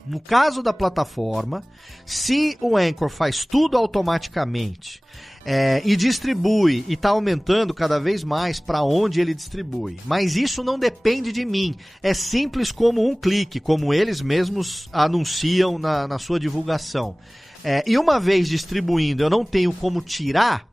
No caso da plataforma, se o Anchor faz tudo automaticamente é, e distribui e está aumentando cada vez mais para onde ele distribui, mas isso não depende de mim. É simples como um clique, como eles mesmos anunciam na, na sua divulgação. É, e uma vez distribuindo, eu não tenho como tirar.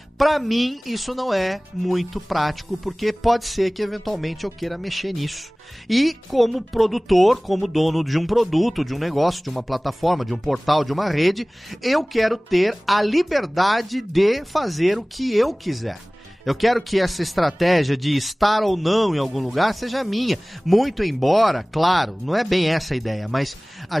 Para mim, isso não é muito prático, porque pode ser que eventualmente eu queira mexer nisso. E como produtor, como dono de um produto, de um negócio, de uma plataforma, de um portal, de uma rede, eu quero ter a liberdade de fazer o que eu quiser. Eu quero que essa estratégia de estar ou não em algum lugar seja minha. Muito embora, claro, não é bem essa a ideia, mas a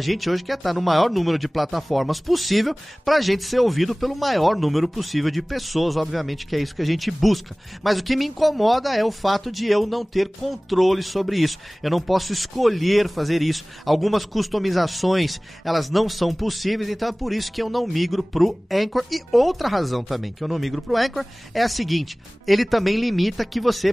gente hoje quer estar no maior número de plataformas possível para a gente ser ouvido pelo maior número possível de pessoas, obviamente que é isso que a gente busca. Mas o que me incomoda é o fato de eu não ter controle sobre isso. Eu não posso escolher fazer isso. Algumas customizações, elas não são possíveis, então é por isso que eu não migro pro Anchor. E outra razão também que eu não migro pro Anchor é a seguinte: ele também limita que você,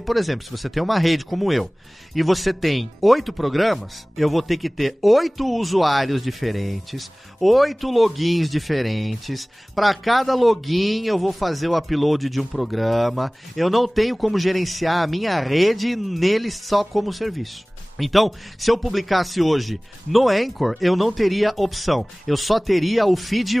por exemplo, se você tem uma rede como eu e você tem oito programas, eu vou ter que ter oito usuários diferentes, oito logins diferentes. Para cada login eu vou fazer o upload de um programa. Eu não tenho como gerenciar a minha rede nele só como serviço. Então, se eu publicasse hoje no Anchor, eu não teria opção. Eu só teria o feed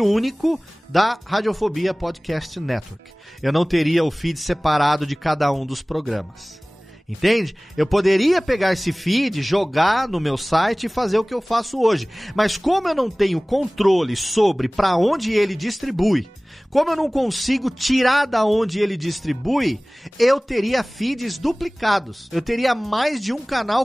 único da Radiofobia Podcast Network. Eu não teria o feed separado de cada um dos programas. Entende? Eu poderia pegar esse feed, jogar no meu site e fazer o que eu faço hoje. Mas como eu não tenho controle sobre para onde ele distribui, como eu não consigo tirar da onde ele distribui, eu teria feeds duplicados. Eu teria mais de um canal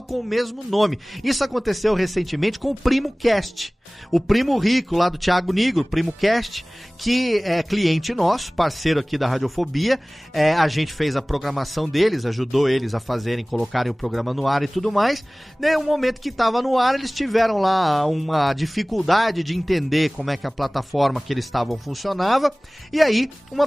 com o mesmo nome. Isso aconteceu recentemente com o Primo Cast. O Primo Rico, lá do Thiago Nigro, Primo Cast, que é cliente nosso, parceiro aqui da Radiofobia. É, a gente fez a programação deles, ajudou eles a fazerem, colocarem o programa no ar e tudo mais. Né, momento que estava no ar, eles tiveram lá uma dificuldade de entender como é que a plataforma que eles estavam funcionava. E aí, uma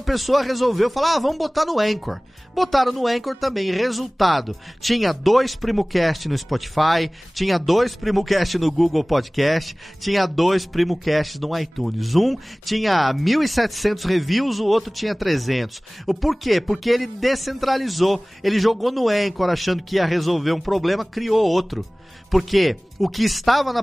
pessoa resolveu falar: ah, vamos botar no Anchor. Botaram no Anchor também. Resultado: tinha dois PrimoCast no Spotify, tinha dois PrimoCast no Google Podcast, tinha dois PrimoCasts no iTunes. Um tinha 1.700 reviews, o outro tinha 300. O porquê? Porque ele descentralizou. Ele jogou no Anchor achando que ia resolver um problema, criou outro. Porque o que estava na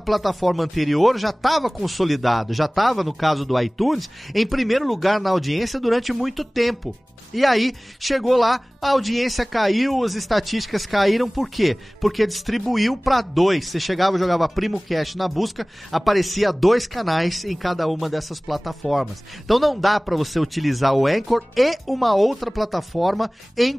plataforma anterior já estava consolidado, já estava, no caso do iTunes, em primeiro lugar na audiência durante muito tempo. E aí, chegou lá, a audiência caiu, as estatísticas caíram, por quê? Porque distribuiu para dois. Você chegava, jogava Primo Cash na busca, aparecia dois canais em cada uma dessas plataformas. Então não dá para você utilizar o Anchor e uma outra plataforma em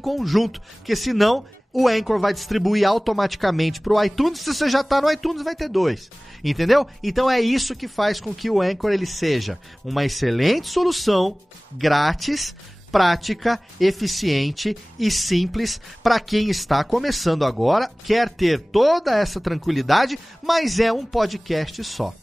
conjunto, porque senão o Anchor vai distribuir automaticamente para o iTunes. Se você já está no iTunes, vai ter dois. Entendeu? Então é isso que faz com que o Anchor ele seja uma excelente solução, grátis, prática, eficiente e simples para quem está começando agora, quer ter toda essa tranquilidade, mas é um podcast só.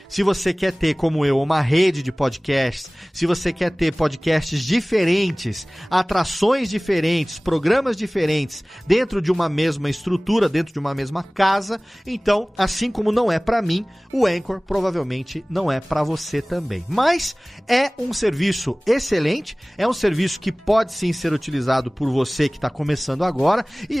Se você quer ter, como eu, uma rede de podcasts, se você quer ter podcasts diferentes, atrações diferentes, programas diferentes dentro de uma mesma estrutura, dentro de uma mesma casa, então, assim como não é para mim, o Anchor provavelmente não é para você também. Mas é um serviço excelente, é um serviço que pode sim ser utilizado por você que está começando agora e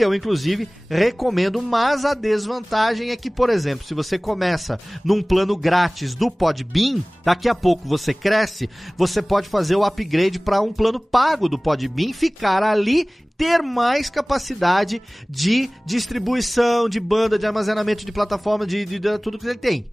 eu, inclusive, recomendo, mas a desvantagem é que, por exemplo, se você começa num plano grátis, do Podbean, daqui a pouco você cresce, você pode fazer o upgrade para um plano pago do Podbean, ficar ali ter mais capacidade de distribuição, de banda, de armazenamento de plataforma, de, de, de tudo que ele tem.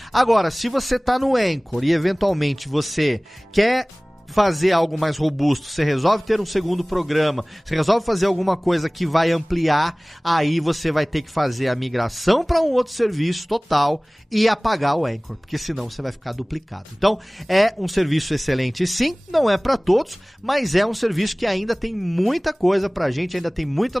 Agora, se você está no Anchor e eventualmente você quer fazer algo mais robusto, você resolve ter um segundo programa, você resolve fazer alguma coisa que vai ampliar, aí você vai ter que fazer a migração para um outro serviço total e apagar o Anchor, porque senão você vai ficar duplicado. Então, é um serviço excelente sim, não é para todos, mas é um serviço que ainda tem muita coisa pra gente, ainda tem muita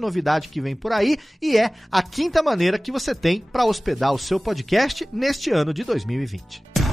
novidade que vem por aí. E é a quinta maneira que você tem para hospedar o seu podcast neste ano de 2020.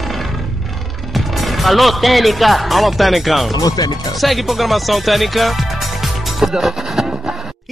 Alô, Técnica! Alô, Técnica! Alô, Técnica! Segue programação Técnica!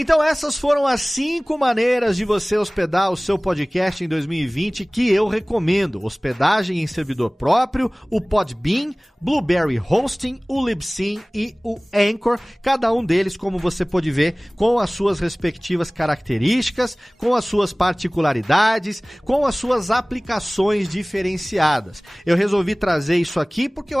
Então essas foram as cinco maneiras de você hospedar o seu podcast em 2020 que eu recomendo. Hospedagem em servidor próprio, o Podbean, Blueberry Hosting, o Libsyn e o Anchor. Cada um deles, como você pode ver, com as suas respectivas características, com as suas particularidades, com as suas aplicações diferenciadas. Eu resolvi trazer isso aqui porque eu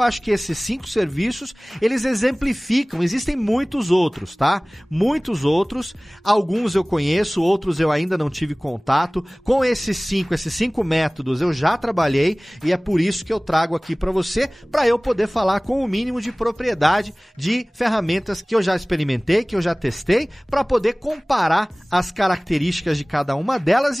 acho que esses cinco serviços, eles exemplificam, existem muitos outros, tá? Muitos outros Alguns eu conheço, outros eu ainda não tive contato. Com esses cinco, esses cinco métodos eu já trabalhei e é por isso que eu trago aqui para você, para eu poder falar com o mínimo de propriedade de ferramentas que eu já experimentei, que eu já testei, para poder comparar as características de cada uma delas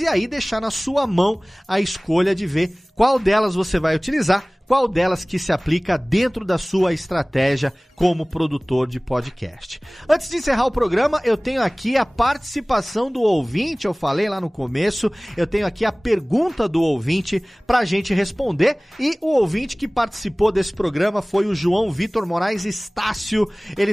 e aí deixar na sua mão a escolha de ver qual delas você vai utilizar qual delas que se aplica dentro da sua estratégia como produtor de podcast. Antes de encerrar o programa, eu tenho aqui a participação do ouvinte, eu falei lá no começo, eu tenho aqui a pergunta do ouvinte para a gente responder. E o ouvinte que participou desse programa foi o João Vitor Moraes Estácio, ele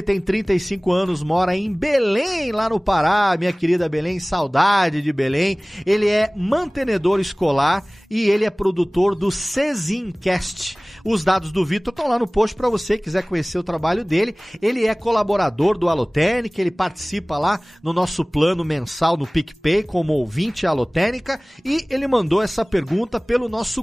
tem 35 anos, mora em Belém, lá no Pará, minha querida Belém, saudade de Belém, ele é mantenedor escolar e ele é produtor do Cezincast. Os dados do Vitor estão lá no post para você quiser conhecer o trabalho dele. Ele é colaborador do Alotênica, ele participa lá no nosso plano mensal no PicPay como ouvinte Alotênica e ele mandou essa pergunta pelo nosso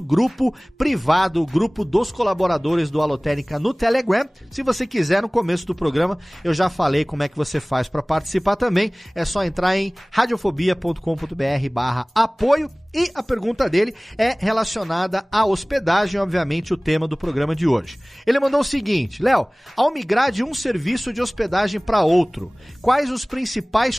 grupo privado, o grupo dos colaboradores do Alotênica no Telegram. Se você quiser, no começo do programa, eu já falei como é que você faz para participar também. É só entrar em radiofobia.com.br barra apoio e a pergunta dele é relacionada à hospedagem, obviamente, o tema do programa de hoje. Ele mandou o seguinte: Léo, ao migrar de um serviço de hospedagem para outro, quais os principais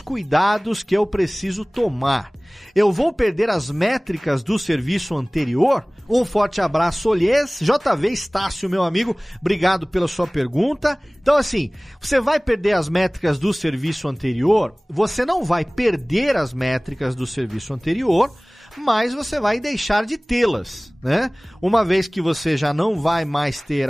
cuidados que eu preciso tomar? Eu vou perder as métricas do serviço anterior? Um forte abraço, Olhês. JV Estácio, meu amigo, obrigado pela sua pergunta. Então, assim, você vai perder as métricas do serviço anterior? Você não vai perder as métricas do serviço anterior mas você vai deixar de tê-las, né? Uma vez que você já não vai mais ter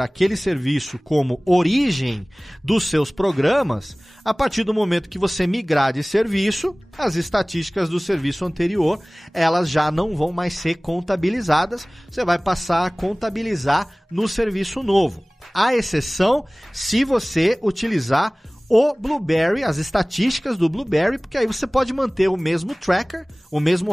aquele serviço como origem dos seus programas, a partir do momento que você migrar de serviço, as estatísticas do serviço anterior, elas já não vão mais ser contabilizadas, você vai passar a contabilizar no serviço novo. A exceção se você utilizar o Blueberry, as estatísticas do Blueberry, porque aí você pode manter o mesmo tracker, o mesmo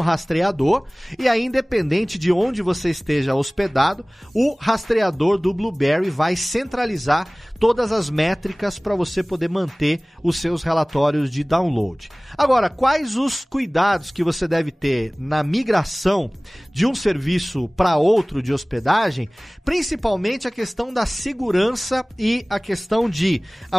rastreador, e aí, independente de onde você esteja hospedado, o rastreador do Blueberry vai centralizar todas as métricas para você poder manter os seus relatórios de download. Agora, quais os cuidados que você deve ter na migração de um serviço para outro de hospedagem? Principalmente a questão da segurança e a questão de, a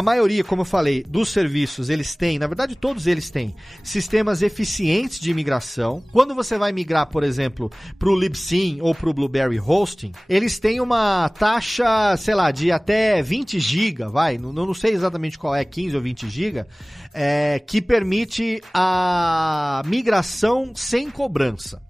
maioria, como eu falei, falei, dos serviços, eles têm, na verdade todos eles têm, sistemas eficientes de migração. Quando você vai migrar, por exemplo, para o Libsyn ou para o Blueberry Hosting, eles têm uma taxa, sei lá, de até 20 GB, vai, não, não sei exatamente qual é, 15 ou 20 GB, é, que permite a migração sem cobrança.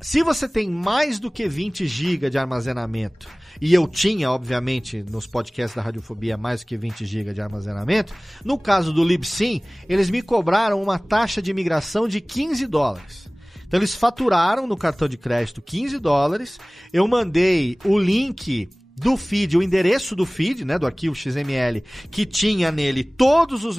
Se você tem mais do que 20 GB de armazenamento, e eu tinha, obviamente, nos podcasts da Radiofobia mais que 20 GB de armazenamento, no caso do Libsyn, eles me cobraram uma taxa de migração de 15 dólares. Então eles faturaram no cartão de crédito 15 dólares, eu mandei o link do feed, o endereço do feed, né, do arquivo XML, que tinha nele todos os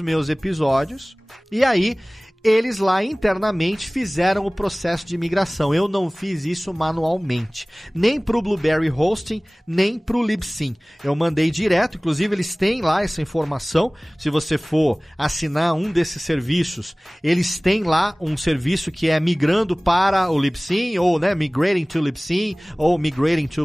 meus episódios, e aí eles lá internamente fizeram o processo de migração. Eu não fiz isso manualmente, nem para o Blueberry Hosting, nem para o Libsyn. Eu mandei direto, inclusive eles têm lá essa informação. Se você for assinar um desses serviços, eles têm lá um serviço que é migrando para o Libsyn ou, né, migrating to Libsyn ou migrating to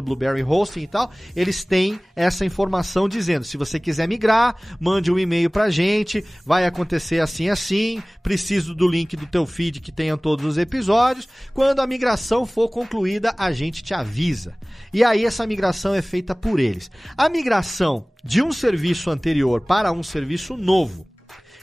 Blueberry Hosting e tal. Eles têm essa informação dizendo, se você quiser migrar, mande um e-mail para gente, vai acontecer assim assim, preciso do link do teu feed que tenha todos os episódios. Quando a migração for concluída, a gente te avisa. E aí essa migração é feita por eles. A migração de um serviço anterior para um serviço novo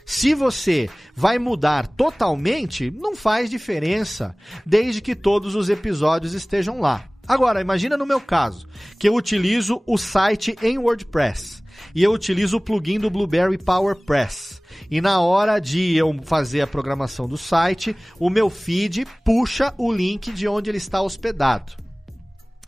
se você vai mudar totalmente, não faz diferença, desde que todos os episódios estejam lá. Agora, imagina no meu caso, que eu utilizo o site em WordPress e eu utilizo o plugin do Blueberry PowerPress. E na hora de eu fazer a programação do site, o meu feed puxa o link de onde ele está hospedado.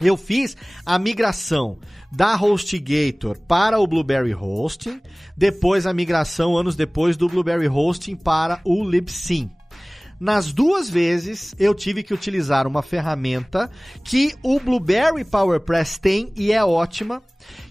Eu fiz a migração da HostGator para o Blueberry Hosting, depois a migração anos depois do Blueberry Hosting para o Libsyn. Nas duas vezes eu tive que utilizar uma ferramenta que o Blueberry PowerPress tem e é ótima,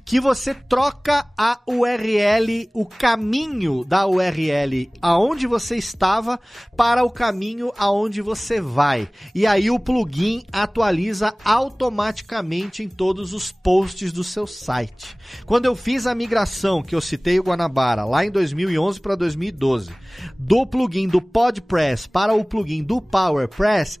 que você troca a URL, o caminho da URL aonde você estava para o caminho aonde você vai. E aí o plugin atualiza automaticamente em todos os posts do seu site. Quando eu fiz a migração que eu citei o Guanabara lá em 2011 para 2012, do plugin do PodPress para o plugin do PowerPress,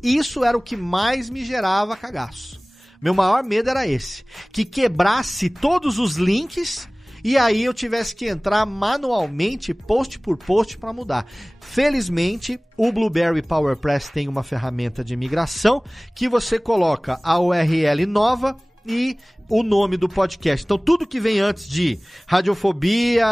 isso era o que mais me gerava cagaço. Meu maior medo era esse: que quebrasse todos os links e aí eu tivesse que entrar manualmente, post por post, para mudar. Felizmente, o Blueberry PowerPress tem uma ferramenta de migração que você coloca a URL nova e o nome do podcast. Então, tudo que vem antes de Radiofobia,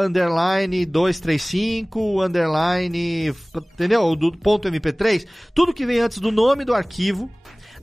underline 235, underline, entendeu? Do ponto MP3, tudo que vem antes do nome do arquivo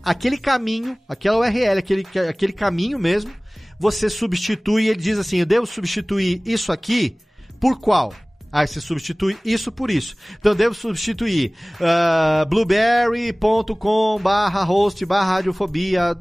aquele caminho, aquela URL, aquele, aquele caminho mesmo, você substitui, ele diz assim, eu devo substituir isso aqui por qual? Aí você substitui isso por isso. Então eu devo substituir uh, blueberry.com barra host barra radiofobia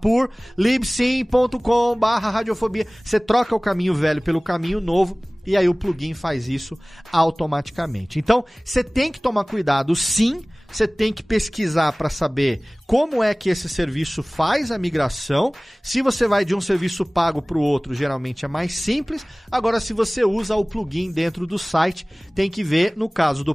por libsyn.com barra radiofobia. Você troca o caminho velho pelo caminho novo e aí o plugin faz isso automaticamente. Então você tem que tomar cuidado sim você tem que pesquisar para saber como é que esse serviço faz a migração. Se você vai de um serviço pago para o outro, geralmente é mais simples. Agora, se você usa o plugin dentro do site, tem que ver. No caso do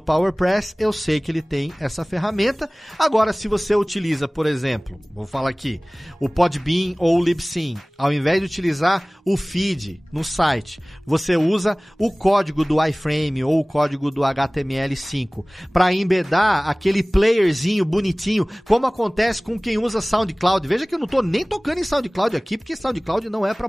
PowerPress, eu sei que ele tem essa ferramenta. Agora, se você utiliza, por exemplo, vou falar aqui, o Podbean ou o Libsyn, ao invés de utilizar o feed no site, você usa o código do iframe ou o código do HTML5 para embedar aquele playerzinho bonitinho, como acontece com quem usa SoundCloud. Veja que eu não estou nem tocando em SoundCloud aqui, porque SoundCloud não é para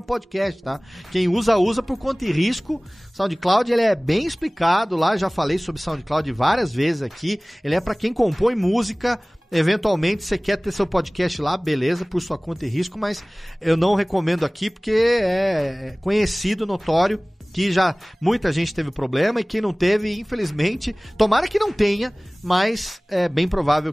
podcast, tá? Quem usa, usa por conta e risco. SoundCloud ele é bem explicado lá, já falei sobre SoundCloud várias vezes aqui. Ele é para quem compõe música, Eventualmente você quer ter seu podcast lá, beleza, por sua conta e risco, mas eu não recomendo aqui porque é conhecido, notório que já muita gente teve problema e quem não teve, infelizmente, tomara que não tenha, mas é bem provável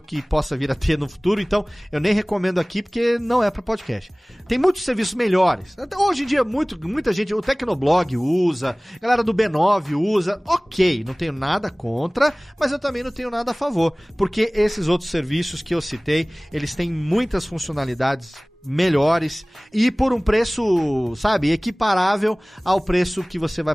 que possa vir a ter no futuro, então eu nem recomendo aqui porque não é para podcast. Tem muitos serviços melhores. Até hoje em dia muito, muita gente, o Tecnoblog usa, a galera do B9 usa. OK, não tenho nada contra, mas eu também não tenho nada a favor, porque esses outros serviços que eu citei, eles têm muitas funcionalidades melhores e por um preço, sabe, equiparável ao preço que você vai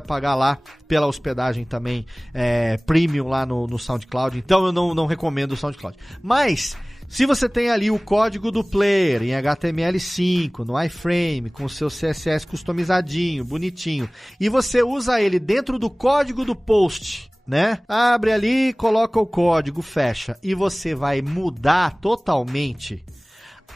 pagar lá pela hospedagem também é, premium lá no, no SoundCloud. Então eu não, não recomendo o SoundCloud. Mas se você tem ali o código do player em HTML5, no iframe, com seu CSS customizadinho, bonitinho, e você usa ele dentro do código do post, né? Abre ali, coloca o código, fecha, e você vai mudar totalmente.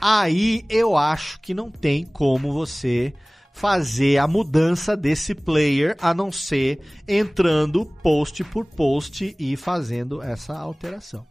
Aí eu acho que não tem como você fazer a mudança desse player a não ser entrando post por post e fazendo essa alteração.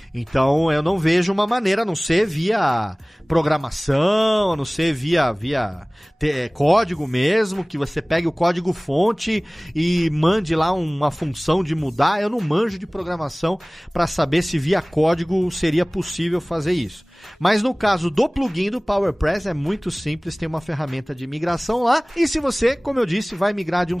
Então eu não vejo uma maneira, a não ser via programação, a não ser via, via é, código mesmo, que você pegue o código fonte e mande lá uma função de mudar. Eu não manjo de programação para saber se via código seria possível fazer isso. Mas no caso do plugin do PowerPress é muito simples, tem uma ferramenta de migração lá. E se você, como eu disse, vai migrar de um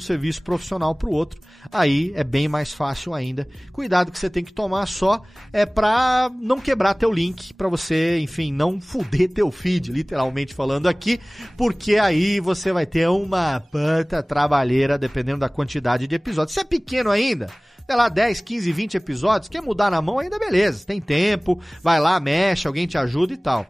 serviço profissional para o outro, aí é bem mais fácil ainda. Cuidado que você tem que tomar só é para não quebrar teu link, para você, enfim, não fuder teu feed, literalmente falando aqui, porque aí você vai ter uma panta trabalheira dependendo da quantidade de episódios. Se é pequeno ainda, sei lá, 10, 15, 20 episódios, quer mudar na mão ainda beleza, tem tempo, vai lá, mexe, alguém te ajuda e tal.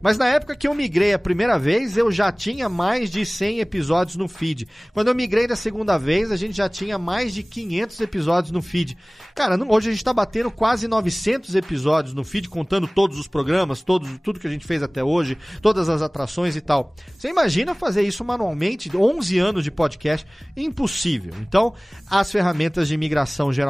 Mas na época que eu migrei a primeira vez, eu já tinha mais de 100 episódios no feed. Quando eu migrei da segunda vez, a gente já tinha mais de 500 episódios no feed. Cara, hoje a gente tá batendo quase 900 episódios no feed, contando todos os programas, todos, tudo que a gente fez até hoje, todas as atrações e tal. Você imagina fazer isso manualmente, 11 anos de podcast? Impossível. Então, as ferramentas de migração geral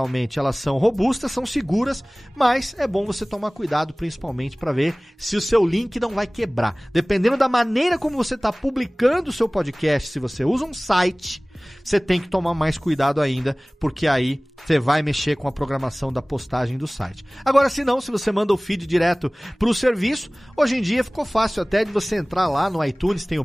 geralmente elas são robustas, são seguras, mas é bom você tomar cuidado principalmente para ver se o seu link não vai quebrar. Dependendo da maneira como você está publicando o seu podcast, se você usa um site, você tem que tomar mais cuidado ainda, porque aí você vai mexer com a programação da postagem do site. Agora, se não, se você manda o feed direto para o serviço, hoje em dia ficou fácil até de você entrar lá no iTunes, tem o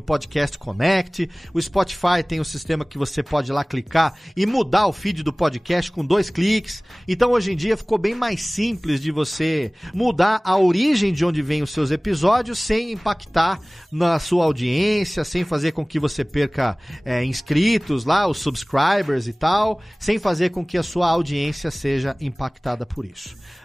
Podcast Connect, o Spotify tem um sistema que você pode lá clicar e mudar o feed do podcast com dois cliques. Então, hoje em dia ficou bem mais simples de você mudar a origem de onde vem os seus episódios sem impactar na sua audiência, sem fazer com que você perca é, inscritos lá, os subscribers e tal, sem fazer com que a sua audiência seja impactada por isso.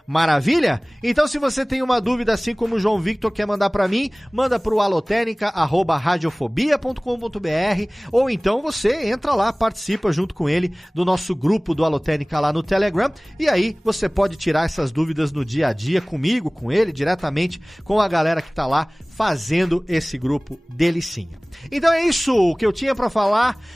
Maravilha? Então, se você tem uma dúvida, assim como o João Victor quer mandar para mim, manda para o alotécnica@radiofobia.com.br ou então você entra lá, participa junto com ele do nosso grupo do Alotécnica lá no Telegram e aí você pode tirar essas dúvidas no dia a dia comigo, com ele, diretamente com a galera que tá lá fazendo esse grupo delicinha. Então é isso que eu tinha para falar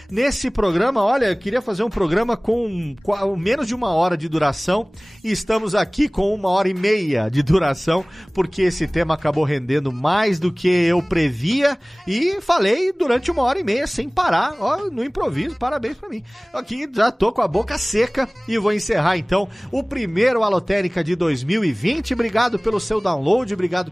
nesse programa. Olha, eu queria fazer um programa com menos de uma hora de duração e estamos aqui com uma hora e meia de duração, porque esse tema acabou rendendo mais do que eu previa e falei durante uma hora e meia sem parar, ó, no improviso. Parabéns para mim. Aqui já tô com a boca seca e vou encerrar então o primeiro Alotérica de 2020. Obrigado pelo seu download, obrigado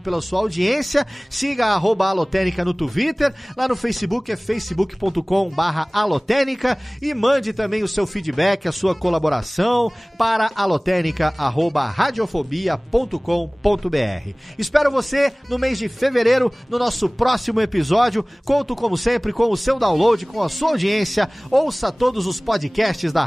pela sua audiência. Siga a Alotérica no Twitter, lá no Facebook é facebook.com alotênica e mande também o seu feedback, a sua colaboração para alotênica@radiofobia.com.br. Espero você no mês de fevereiro no nosso próximo episódio. Conto como sempre com o seu download, com a sua audiência. Ouça todos os podcasts da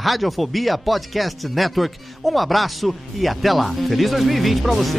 Radiofobia Podcast Network. Um abraço e até lá. Feliz 2020 para você.